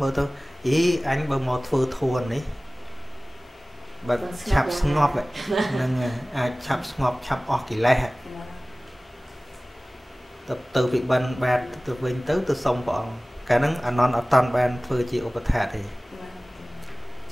មើលទៅអីអញបើមកធ្វើធួននេះបើឆាប់ស្ងប់ហ្នឹងហើយអាចឆាប់ស្ងប់ឆាប់អស់កិលេស ទៅទៅពីបិណ្ឌបាតទៅវិញទៅទៅសុំព្រះអង្គកាលហ្នឹងអានន្តអត់តាន់បានធ្វើជាឧបថាទេ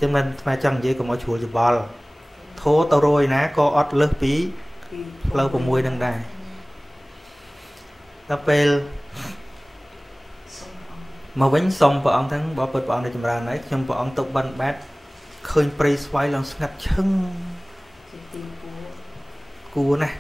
ចឹងមិនស្មាចង់និយាយកុំឲ្យជ្រួលច្បល់ធោទៅរយណាក៏អត់លើសពីផ្លូវ6ហ្នឹងដែរដល់ពេលមកវិញសុំព្រះអង្គទាំងបបពុតព្រះអង្គដែលចម្រើនហើយខ្ញុំព្រះអង្គទៅបិណ្ឌបាតឃើញព្រៃស្វាយឡើងស្ងាត់ឈឹងជាទីពូគួរណាស់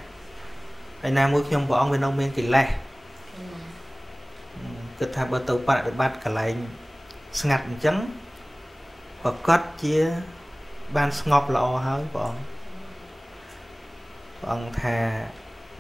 ហើយណាមួយខ្ញុំព្រះអង្គវានៅមានកិលេស គិតថាបើទៅបប្រតិបត្តិកន្លែងស្ងាត់អញ្ចឹងប្រកាសជាបានស្ងប់ល្អហើយព្រះអង្គព្រះអង្គថា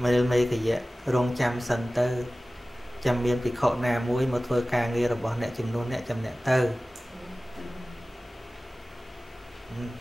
មេលមេកយៈរងចាំសិនទៅចាំមានភិក្ខុណាមួយមកធ្វើការងាររបស់អ្នកចំនួនអ្នកចំណាក់ទៅ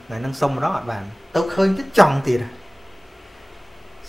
ថ្ងៃហ្នឹងសុំម្ដងអត់បាន ទៅឃើញទៀតចង់ទៀត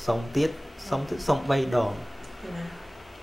សុំទៀតសុំទៀតសុំ3ដង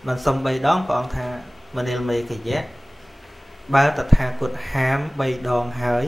បានសុំ3ដងព្រះអង្គថា មនាលមេកយៈបើតថាគតហាម3ដងហើយ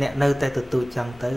អ្នកនៅតែទទូចចង់ទៅ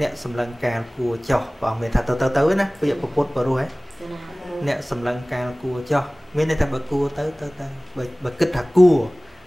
អ្នកសម្លឹងកាលគួរចោះព្រះអង្គមានថាទៅទៅទៅណាពាក្យពុទ្ធបរោះហ៎កណាអ្នកសម្លឹងកាលគួរចោះមានន័យថាបើគួរទៅទៅទៅបើបើគិតថាគួរ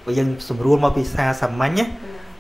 បើយើងស្រួលមកពីសារសាមញ្ញណា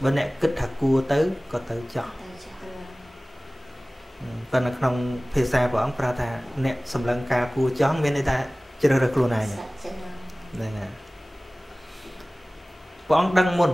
បើអ្នកគិតថាគួរទៅក៏ទៅចោះទៅចាប៉ុន្តែក្នុងភាសាព្រះអង្គប្រើថាអ្នកសម្លឹងកាលគួរចោះមានន័យថាជ្រើសរើសខ្លួនឯងសាក់ចឹង ហ្នឹងហើយព្រះអង្គដឹងមុន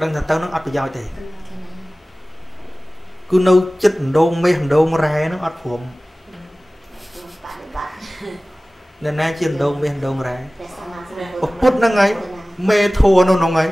ដឹងថាទៅនឹងអត់ប្រយោជន៍ទេកណាគឺនៅចិត្តដងមេះដងរ៉ែហ្នឹងអត់ព្រមបដិបត្តិនៅណាជាដងមេះដងរ៉ែព្រះសម្មាសម្ពុទ្ធពុទ្ធហ្នឹងហើយមេធัวនៅក្នុងហើយ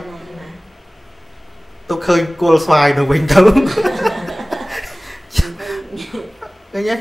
ទៅឃើញគល់ស្វាយនៅវិញទៅឃើញទេ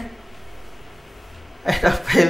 អេដល់ពេល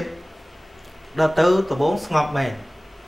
ដល់ទៅដំបងស្ងប់មែន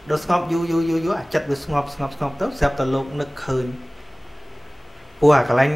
ដល់ស្ងប់យូរយូរយូរយូរអាចិត្តវាស្ងប់ស្ងប់ស្ងប់ទៅស្រាប់តែលោកនឹកឃើញព្រោះអាកន្លែង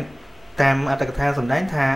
តាមអត្តកថាសម្ដែងថា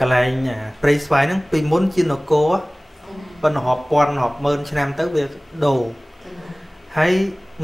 កន្លែងអាព្រៃស្វាយហ្នឹងពីមុនជានគរប៉ុន្តែរាប់ពាន់រាប់ម៉ឺនឆ្នាំទៅវាដូរហើយ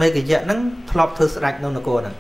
មេកយៈហ្នឹងធ្លាប់ធ្វើស្ដេចនៅនគរហ្នឹង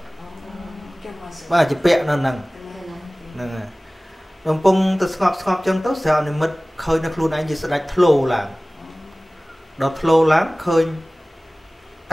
ចាំមកសិបើជាពាក់នៅហ្នឹងហ្នឹងហើយកំពុងទៅស្ងប់ស្ងប់ចឹងទៅស្រាប់និមិត្តឃើញនៅខ្លួនឯងជាស្ដេចធ្លោឡើង ដល់ធ្លោឡើងឃើញ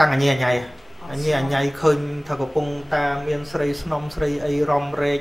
តាំងអញញ៉ៃអញញ៉ៃឃើញថាកំពុងតាមានស្រីស្នំស្រីអីរំរែក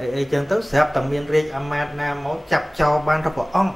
អីអីចឹងទៅស្រាប់តែមានរាជអាមាត្យណាមកចាប់ចោលបានថាព្រះអង្គ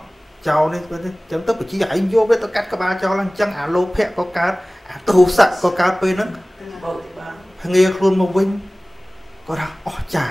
ចោលនេះទៅចឹងទៅបជាឯងយកវាទៅកាត់ក្បាលចោលអញ្ចឹងអាលោភៈក៏កើតអាទោសៈក៏កើតពេលហ្នឹងបោកទីបានភ្ងាខ្លួនមកវិញគាត់ថាអស់ចា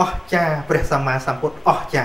អស់ចាព្រះសម្មាសម្ពុទ្ធអស់ចា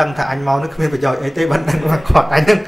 ដឹងថាអញមកនេះគ្មានប្រយោជន៍អីទេបានដឹងថាគាត់អញហ្នឹង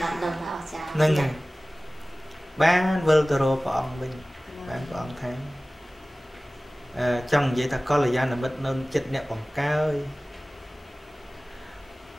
បាត់ដឹងថាអស្ចារ្យហ្នឹងហើយបានវិលទៅរកព្រះអង្គវិញបានព្រះអង្គថាអឺចង់និយាយថាកល្យាណមិត្តនៅចិត្តអ្នកបង្កើយ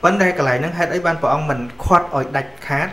ប៉ុន្តែកន្លែងហ្នឹងហេតុអីបានព្រះអង្គមិនខាត់ឲ្យដាច់ខាត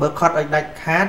បើខាត់ឲ្យដាច់ខាត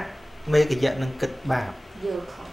មេកយៈនឹងគិតបាបយល់ខុស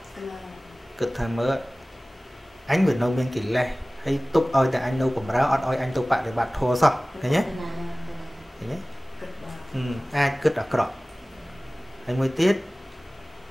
គិតថាមើលអញវានៅមានកិលេស ហើយទុកឲ្យតែអញនៅបំរើអត់ឲ្យអញទៅបដិបត្តិធម៌សោះឃើញទេណាឃើញទេគិតបានហឹមអាចគិតអាក្រក់ហើយមួយទៀត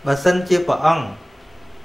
បើសិនជាព្រះអង្គ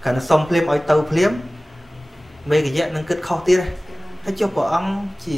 គ្រាន់តែសុំភ្លាមឲ្យទៅភ្លាមមេកយៈនឹងគិតខុសទៀតហើយហើយចុះព្រះអង្គជា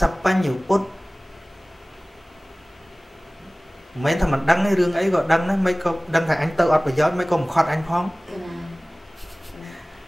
សបញ្ញពុទ្ធមិនមែនថាមិនដឹងទេរឿងអីក៏ដឹងដែរមិនក៏ដឹងថាអញទៅអត់ប្រយោជន៍មិនក៏មិនខត់អញផងណា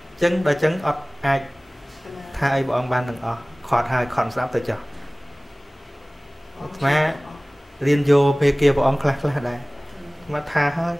អញ្ចឹងដល់អញ្ចឹងអត់អាច ថាអីព្រះអង្គបានទាំងអស់ខត់ហើយខត់ស្ដាប់ទៅចុះអាត្មារៀនយកពេលគាព្រះអង្គខ្លះខ្លះដែរអាត្មាថាហើយ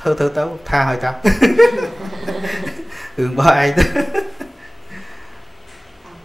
ធ្វើធ្វើទៅថាហើយតារឿងរបស់ឯងទៅ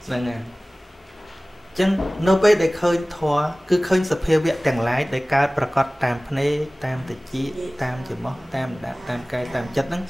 ហ្នឹងហើយអញ្ចឹងនៅពេលដែលឃើញធម៌គឺឃើញសភាវៈទាំងឡាយដែលកើតប្រកបតាមភ្នែកតាមតិចតាមច្រមុះតាមដាប់តាមកាយតាមចិត្តហ្នឹង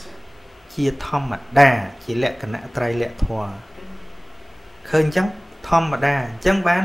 ជាធម្មតា ជាលក្ខណៈត្រៃលក្ខធម៌ ឃើញអញ្ចឹងធម្មតាអញ្ចឹងបាន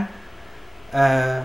អឺ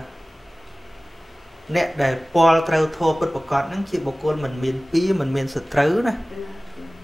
អ្នកដែលពាល់ត្រូវធម៌ពិតប្រកបហ្នឹងជាបុគ្គលមិនមានពៀមិនមានសត្រូវណា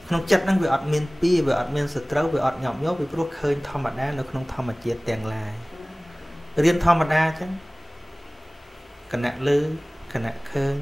ក្នុងចិត្តហ្នឹងវាអត់មានពៀវាអត់មានសត្រូវវាអត់ញាប់ញយពីព្រោះឃើញធម្មតានៅក្នុងធម្មជាតិទាំងឡាយរៀនធម្មតាអញ្ចឹងគណៈលឺគណៈឃើញ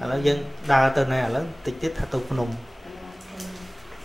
ឥឡូវយើងដើរទៅណាឥឡូវតិចទៀតថាទៅភ្នំ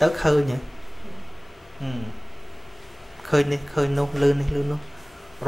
ទៅឃើញហ៎ហឹម ឃើញនេះឃើញនោះលឺនេះលឺនោះ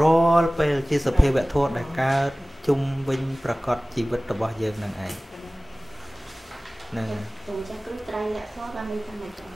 រាល់ពេលជាសភាវៈធម៌ដែលកើតជុំវិញប្រកបជីវិតរបស់យើងនឹងឯងហ្នឹងហើយទូចាស់គ្រូត្រៃលក្ខធម៌បានមានថាម៉េចចឹង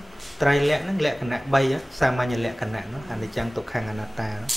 ត្រៃលក្ខហ្នឹងលក្ខណៈ3ហ៎សាមញ្ញលក្ខណៈនោះអនិច្ចំទុក្ខំអនត្តានោះ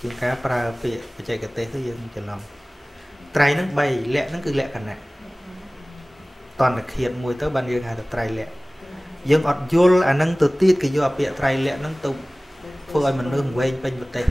ជាងការប្រើពាក្យបច្ចេកទេសទៅយើងច្រឡំត្រៃហ្នឹង3លក្ខហ្នឹងគឺលក្ខណៈតន្តឃាតមួយទៅបានយើងហៅថាត្រៃលក្ខយើងអត់យល់អាហ្នឹងទៅទៀតគេយកអាពាក្យត្រៃលក្ខហ្នឹងទៅ ធ្វើឲ្យមនុស្សវែងពេញប្រទេស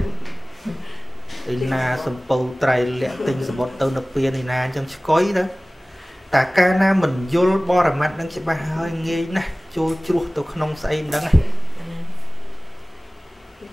ឯណាសំពៅត្រៃលក្ខទិញសមុទ្រទៅនៅពៀនឯណាអញ្ចឹងឆ្កុយទៅតែកាលណាមិនយល់បរមត្តនឹងច្បាស់ហើយងាយណាស់ចូលជ្រោះទៅក្នុងស្អីមិនដឹងទេ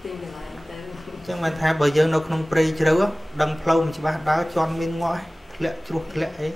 ទីកន្លែងទៅអញ្ចឹងបានថាបើយើងនៅក្នុងព្រៃជ្រៅហ៎ដឹងផ្លូវមិនច្បាស់ដើរជន់មានងាស់ធ្លាក់ជ្រោះធ្លាក់អី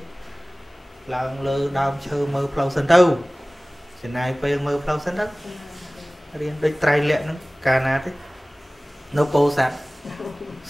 ឡើងលើដើមឈើមើលផ្លូវសិនទៅចំណាយពេលមើលផ្លូវសិនទៅរៀនដូចត្រៃលក្ខហ្នឹង កាលណាទេនៅពោធិ៍សាត់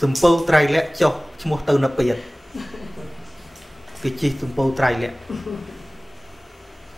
សំពៅត្រៃលក្ខចុះឈ្មោះទៅនៅពៀនគេជិះសំពៅត្រៃលក្ខ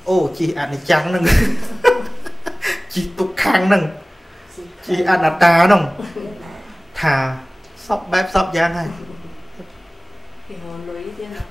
អូជិះអនិច្ចំហ្នឹងជិះទុកខាងហ្នឹងជិះអនត្តាហ្នឹងថាសពបែបសពយ៉ាងហើយពីហូនលុយទៀតណា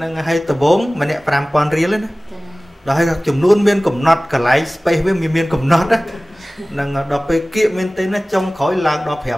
នឹងឲ្យដំបងម្នាក់5000រៀលណាចាដល់ឲ្យចំនួនមានកំណត់កន្លែង space វាមានមានកំណត់ណា នឹងដល់ពេលគៀកមែនទេណាចុងក្រោយឡើងដល់50000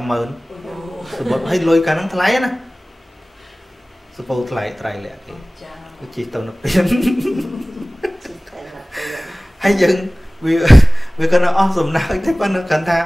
សមុទ្រឲ្យលុយកាលហ្នឹងថ្លៃណាសពោថ្លៃត្រៃលាក់គេចាវាជិះទៅនៅពៀនជីតែបាត់ទៅហើយយើងវាវាគាត់អស់សំណើចទេប៉ុន្តែគាត់ថា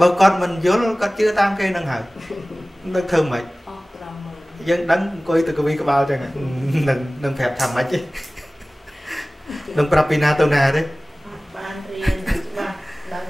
បើគាត់មិនយល់គាត់ជឿតាមគេហ្នឹងហើយនឹងធ្វើម៉េចអស់50000យើងដឹងអង្គុយទៅកវីក្បាលចឹងនឹងនឹងប្រាប់ថាម៉េចទេនឹងប្រាប់ពីណាទៅណាទេបានរៀនច្បាស់ដឹង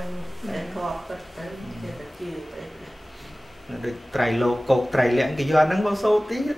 តែខកពិតទៅគេទៅជឿទៅ ដូចត្រៃលោកកោកត្រៃលក្ខគេយកអាហ្នឹងមកសូត្រទៀត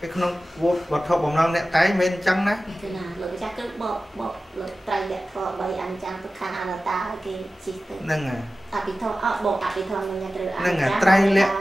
ហើយក្នុងវត្តវត្ថុបំណងអ្នកតែងមិនអញ្ចឹងណាគឺណាលោកចាស់គឺបកបកលោកត្រៃលក្ខធម៌3អញ្ចាំទុក្ខំអនត្តាឲ្យគេជីទៅហ្នឹងហើយអភិធម្មអបកអភិធម្មនឹងត្រូវហ្នឹងហើយត្រៃលក្ខ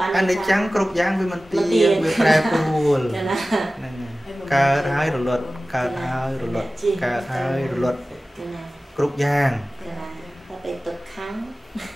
បានអនិច្ចំគ្រប់យ៉ាងវាមិនទៀមិនទៀងងវាប្រែប្រួលចាណាហ្នឹងហើយកើតហើយរលត់កើតហើយរលត់កើតហើយរលត់គឺណាគ្រប់យ៉ាងគឺណាតែពេលទុក្ខំ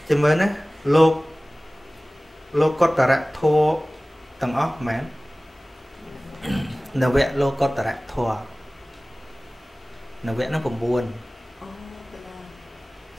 ចាំមើលណាលោក លោកកតរៈធម៌ទាំងអស់មែននវៈលោកតរៈធម៌នវៈហ្នឹង9អូកណា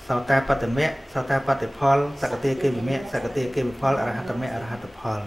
សោតាបត្តមៈសោតាបត្តផលសកតិគេវិមៈសកតិគេវិផលអរហត្តមៈអរហត្តផល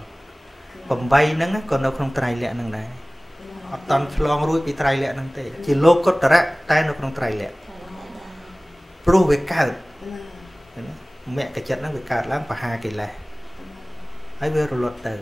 8ហ្នឹងណាក៏នៅក្នុងត្រៃលក្ខហ្នឹងដែរអត់តន់ឆ្លងរួចពីត្រៃលក្ខហ្នឹងទេ ជាលោកកតរៈតែនៅក្នុងត្រៃលក្ខព្រោះវាកើតកណាមគ្គចិត្តហ្នឹងវាកើតឡើងបហាកិលេស ហើយវារលត់ទៅ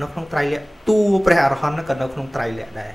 នៅក្នុងត្រៃលក្ខតួព្រះអរហន្តហ្នឹងក៏នៅក្នុងត្រៃលក្ខដែរ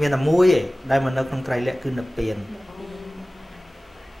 មានតែមួយឯងដែលមិននៅក្នុងត្រៃលក្ខគឺនិព្វាន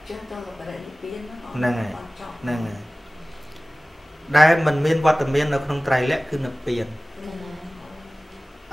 ចឹងតើបរិនិព្វានហ្នឹងហ្នឹងហើយអត់ចប់ហ្នឹងហើយដែលមិនមានវត្តមាននៅក្នុងត្រៃលក្ខគឺនិព្វាន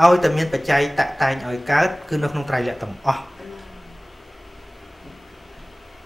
ឲ្យតែមានបច្ច័យតាក់តែងឲ្យកើតគឺនៅក្នុងត្រៃលក្ខទាំងអស់កណា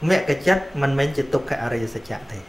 មគ្គចិត្តមិនមែនជាទុក្ខអរិយសច្ចៈទេ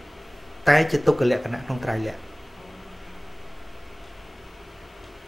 តែជាទុក្ខលក្ខណៈក្នុងត្រៃលក្ខ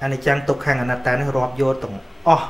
អនិច្ចំទុក្ខំអនត្តានេះរាប់យកទាំងអស់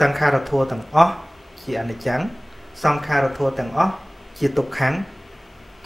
សង្ខារធัวទាំងអស់ជាអនិច្ចំសង្ខារធัวទាំងអស់ជាទុក្ខំ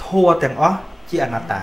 ធัวទាំងអស់ជាអនត្តា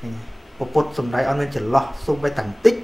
ឃើញទេពពុទ្ធសំដែងអត់មានចន្លោះសូម្បីតែបន្តិច កណា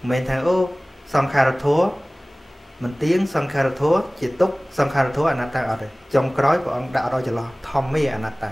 មិនមែនថាអូសង្ខារធัวមិនទៀងសង្ខារធัวជាទុក្ខសង្ខារធัวអនត្តាអត់ទេចុងក្រោយព្រះអង្គដាក់ដល់ចន្លោះធម្មាអនត្តា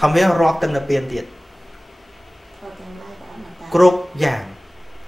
ធម្មារាប់ទាំងនិព្វានទៀតធម៌ទាំងឡាយក៏អនត្តាគ្រប់យ៉ាង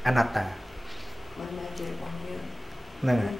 អនត្តាមិនមែនជារបស់យើងហ្នឹងហើយ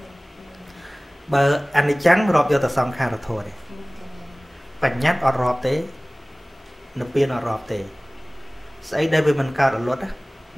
បើអនិច្ចំរាប់យកតែសង្ខារធัวទេបញ្ញត្តិអត់រាប់ទេនិព្វានអត់រាប់ទេស្អីដែលវាមិនកើតរលត់ណា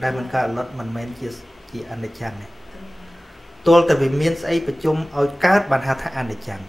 ដែលមិនកើតរលត់មិនមែនជាជាអនិច្ចំទេទល់តែវាមានស្អីប្រជុំឲ្យកើតបានហៅថាអនិច្ចំ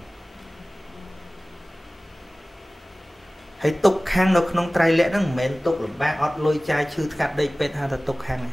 ហើយទុកខាងនៅក្នុងត្រៃលក្ខណ៍ហ្នឹងមិនមែនទុកលំបាកអត់លុយចាយឈឺថ្កាត់ដេកពេទ្យហៅថាទុកខាងទេ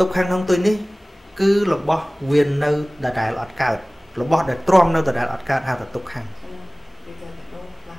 ទុកខាងក្នុងទុយនេះគឺរបស់វានៅដដែលអត់កើតរបស់ដែលទ្រាំនៅដដែលអត់កើតហៅថាទុកខាងកណាវាទៅដូរខ្លះ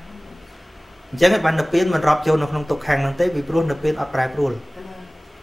អញ្ចឹងឯបាននិព្វានមិនរាប់ចូលនៅក្នុងទុកខាងហ្នឹងទេពីព្រោះនិព្វានអត់ប្រែប្រួលកណា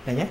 ឃើញទេ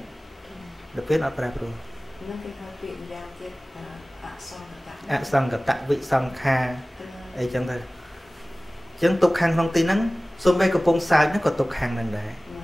និព្វានអត់ប្រែប្រួលហ្នឹងគេហៅពាក្យម្យ៉ាងទៀតថាអសង្កតៈអសង្កតវិសង្ខាកណាអីចឹងទៅអញ្ចឹងទុកខាងក្នុងទីហ្នឹងសូម្បីកំពុងសើចហ្នឹងក៏ទុកខាងហ្នឹងដែរណា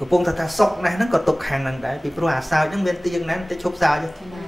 កំពុងថាថាសុកណាស់ហ្នឹងក៏ទុកខាងហ្នឹងដែរពីព្រោះអាសើចហ្នឹងមានទៀងណាស់តែឈប់សើចទេកណា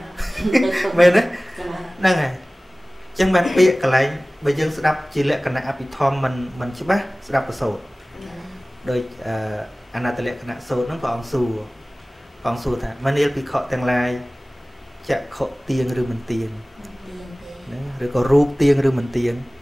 មែនទេកណាហ្នឹងហើយអញ្ចឹងបានពាក្យកន្លែងបើយើងស្ដាប់ជាលក្ខណៈអភិធម្មមិនមិនច្បាស់ស្ដាប់កសោតដោយអឺអនត្តលក្ខណៈសូត្រហ្នឹងព្រះអង្គសួរព្រះអង្គសួរថាមនាលភិក្ខុទាំងឡាយចក្ខុទៀងឬមិនទៀងទៀងទេណាឬក៏រូបទៀងឬមិនទៀងអត់ទៀងទេ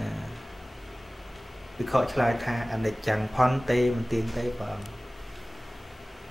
ណាភិក្ខុឆ្លើយថាអនិច្ចំផន់ទេមិនទៀងទេព្រះអង្គ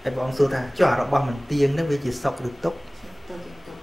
ហើយព្រះអង្គសួរថាចុះអារបស់មិនទៀងហ្នឹងវាជាសុខឬទុក្ខទៅទៅទៅ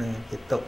ណាជាទុក្ខ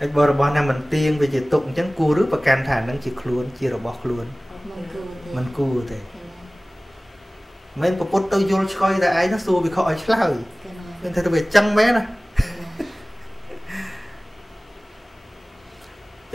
ហើយបើរបស់ណាមិនទៀងវាជាទុក្ខអញ្ចឹងគួរឬប្រកាន់ថាហ្នឹងជាខ្លួនជារបស់ខ្លួនអត់មិនគូទេមិនគួរទេកណាមិនប្រពុតទៅយល់ឆ្កយតែឯងណាសួរវិខឲ្យឆ្លើយកណាមានថាទៅវាចឹងមែនណា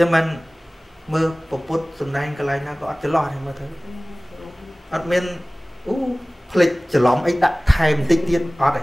ចឹងមិនមើលប្រពុតសំដែងកន្លែងណាក៏អត់ច្រឡោះទេមើលទៅអត់មានអូផ្លេចច្រឡំអីដាក់ថែមបន្តិចទៀតអត់ទេ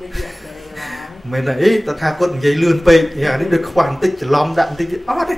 ដូចជាដែលឡើងមិនទេអីតថាគាត់និយាយលឿនពេកអានេះដូចខ្វះបន្តិចច្រឡំដាក់បន្តិចទៀតអត់ទេ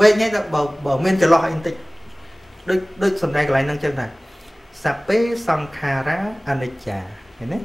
វែងហ្នឹងទៅបើបើមានច្រឡោះអីបន្តិចដូចដូចសំដែងកន្លែងហ្នឹងចឹងថាសពេសង្ខារាអនិច្ចាឃើញទេ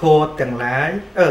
ធัวទាំងឡាយអឺ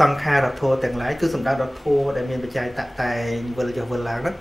សង្ខារធោទាំងឡាយគឺសម្ដៅដល់ធោដែលមានបច្ច័យតតែងវិលចុះវិលឡើងហ្នឹង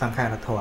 សង្ខារធោ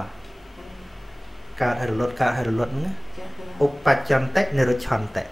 កើតហើយរលត់កើតហើយរលត់ហ្នឹងឧបច្ចន្តិនិរឆន្តិ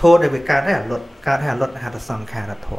ធោដែលវាកើតហើយរលត់កើតហើយរលត់ហៅថាសង្ខារធោ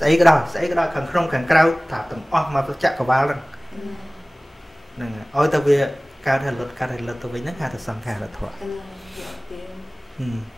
ស្អីក៏ដោយស្អីក៏ដោយខាងក្នុងខាងក្រៅថាទាំងអស់មកចក្រវាលហ្នឹងហ្នឹងឲ្យតែវាកើតហើយរលត់កើតហើយរលត់ទៅវិញហ្នឹងហៅថាសង្ខារធោហឹម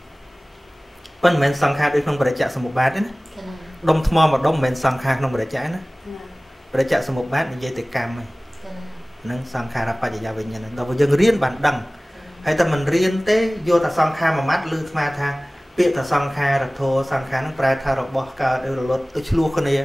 ប៉ុន្តែមិនមែនសង្ខារដូចក្នុងបរិច្ចសមុបាទទេណាកណាដុំថ្មមួយដុំមិនមែនសង្ខារក្នុងបរិច្ចាណាណាបរិច្ចាសមុបាទនិយាយទៅកម្មហើយកណាហ្នឹងសង្ខារបច្ចយាវិញ្ញាណហ្នឹងដល់ពេលយើងរៀនបានដឹងហើយតែមិនរៀនទេយកតែសង្ខារមួយម៉ាត់ឮស្មាថាពាក្យថាសង្ខារធោសង្ខារហ្នឹងប្រែថារបស់កើតឬរលត់ទៅឆ្លោះគ្នា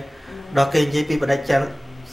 ដល់គេនិយាយពីបរិច្ចា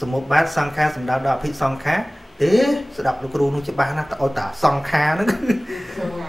សមុបាទសង្ខារសំដៅដល់អភិសង្ខារទេស្ដាប់លោកគ្រូនោះច្បាស់ណាស់ទៅឲ្យតាសង្ខារហ្នឹងគឺណា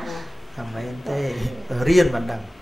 ថាមែនទេអឺរៀនបានដឹងអ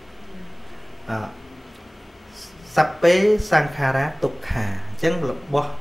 សัพពេសង្ខារាទុក្ខាអញ្ចឹងរបស់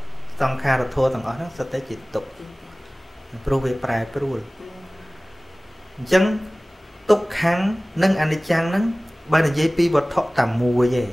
សង្ខារធัวទាំងអស់ហ្នឹងសុទ្ធតែជាទុក្ខព្រោះវាប្រែប្រួលអញ្ចឹងទុក្ខំនិងអនិច្ចំហ្នឹងបើនិយាយពីវត្ថុតែមួយទេមិន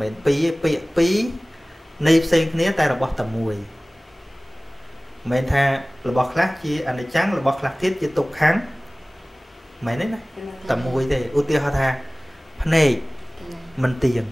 មែនពីរទេពាក្យពីរនៃផ្សេងគ្នាតែរបស់តែមួយមិនមែនថារបស់ខ្លះជាអនិច្ចំរបស់ខ្លះទៀតជាទុក្ខំមិនមែនទេណាតែមួយទេឧទាហរណ៍ថាភ្នែក មិនទៀង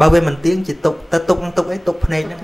បើវាមិនទៀងជាទុកទៅទុកនឹងទុកអីទុកភ្នែកហ្នឹង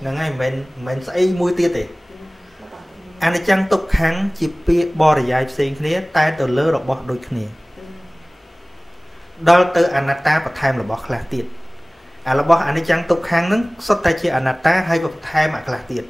ហ្នឹងហើយមិនមែនមិនមែនស្អីមួយទៀតទេអនិច្ចំទុក្ខំជាពាក្យបរិយាយផ្សេងគ្នា តែទៅលើរបស់ដូចគ្នាដល់ទៅអនត្តាបន្ថែមរបស់ខ្លះទៀតអារបស់អនិច្ចំទុក្ខំហ្នឹងសុទ្ធតែជាអនត្តាហើយបន្ថែមអាខ្លះទៀត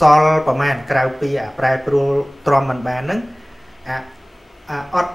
សល់ប្រមាណក្រៅពីអាប្រែប្រួលទ្រាំមិនបានហ្នឹងអាអាអត់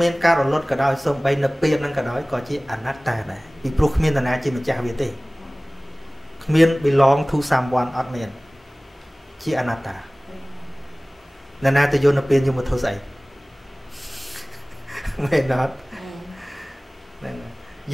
មានការរលត់ក៏ដោយសូម្បីនៅពេលហ្នឹងក៏ដោយក៏ជាអនត្តាដែរពីព្រោះគ្មានតាណាជាម្ចាស់វាទេគ្មាន belong to someone អត់មាន ជាអនត្តាណាណាទៅយកនៅពេលយមធុស្អីមែនអត់ហ្នឹង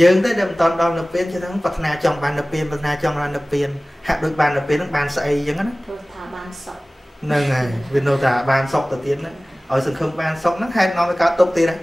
យើងទៅដែលមិនតន់ដល់នៅពេលគេថាប្រាថ្នាចង់បាននៅពេលប្រាថ្នាចង់បាននៅពេលហាក់ដូចបាននៅពេលហ្នឹងបានស្អីអញ្ចឹងណាធ្វើថាបានសុខហ្នឹងហើយវានៅតែបានសុកទៅទៀតហ្នឹង ឲ្យសង្ឃឹមបានសុកហ្នឹងហេតុនាំឲ្យកើតទុកទៀតហ្នឹង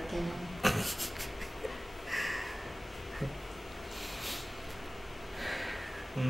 អឺ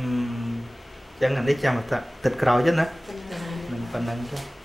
ចឹងអានេះចាំតែទឹកក្រោយចឹងណានឹងប៉ុណ្ណឹងចុះ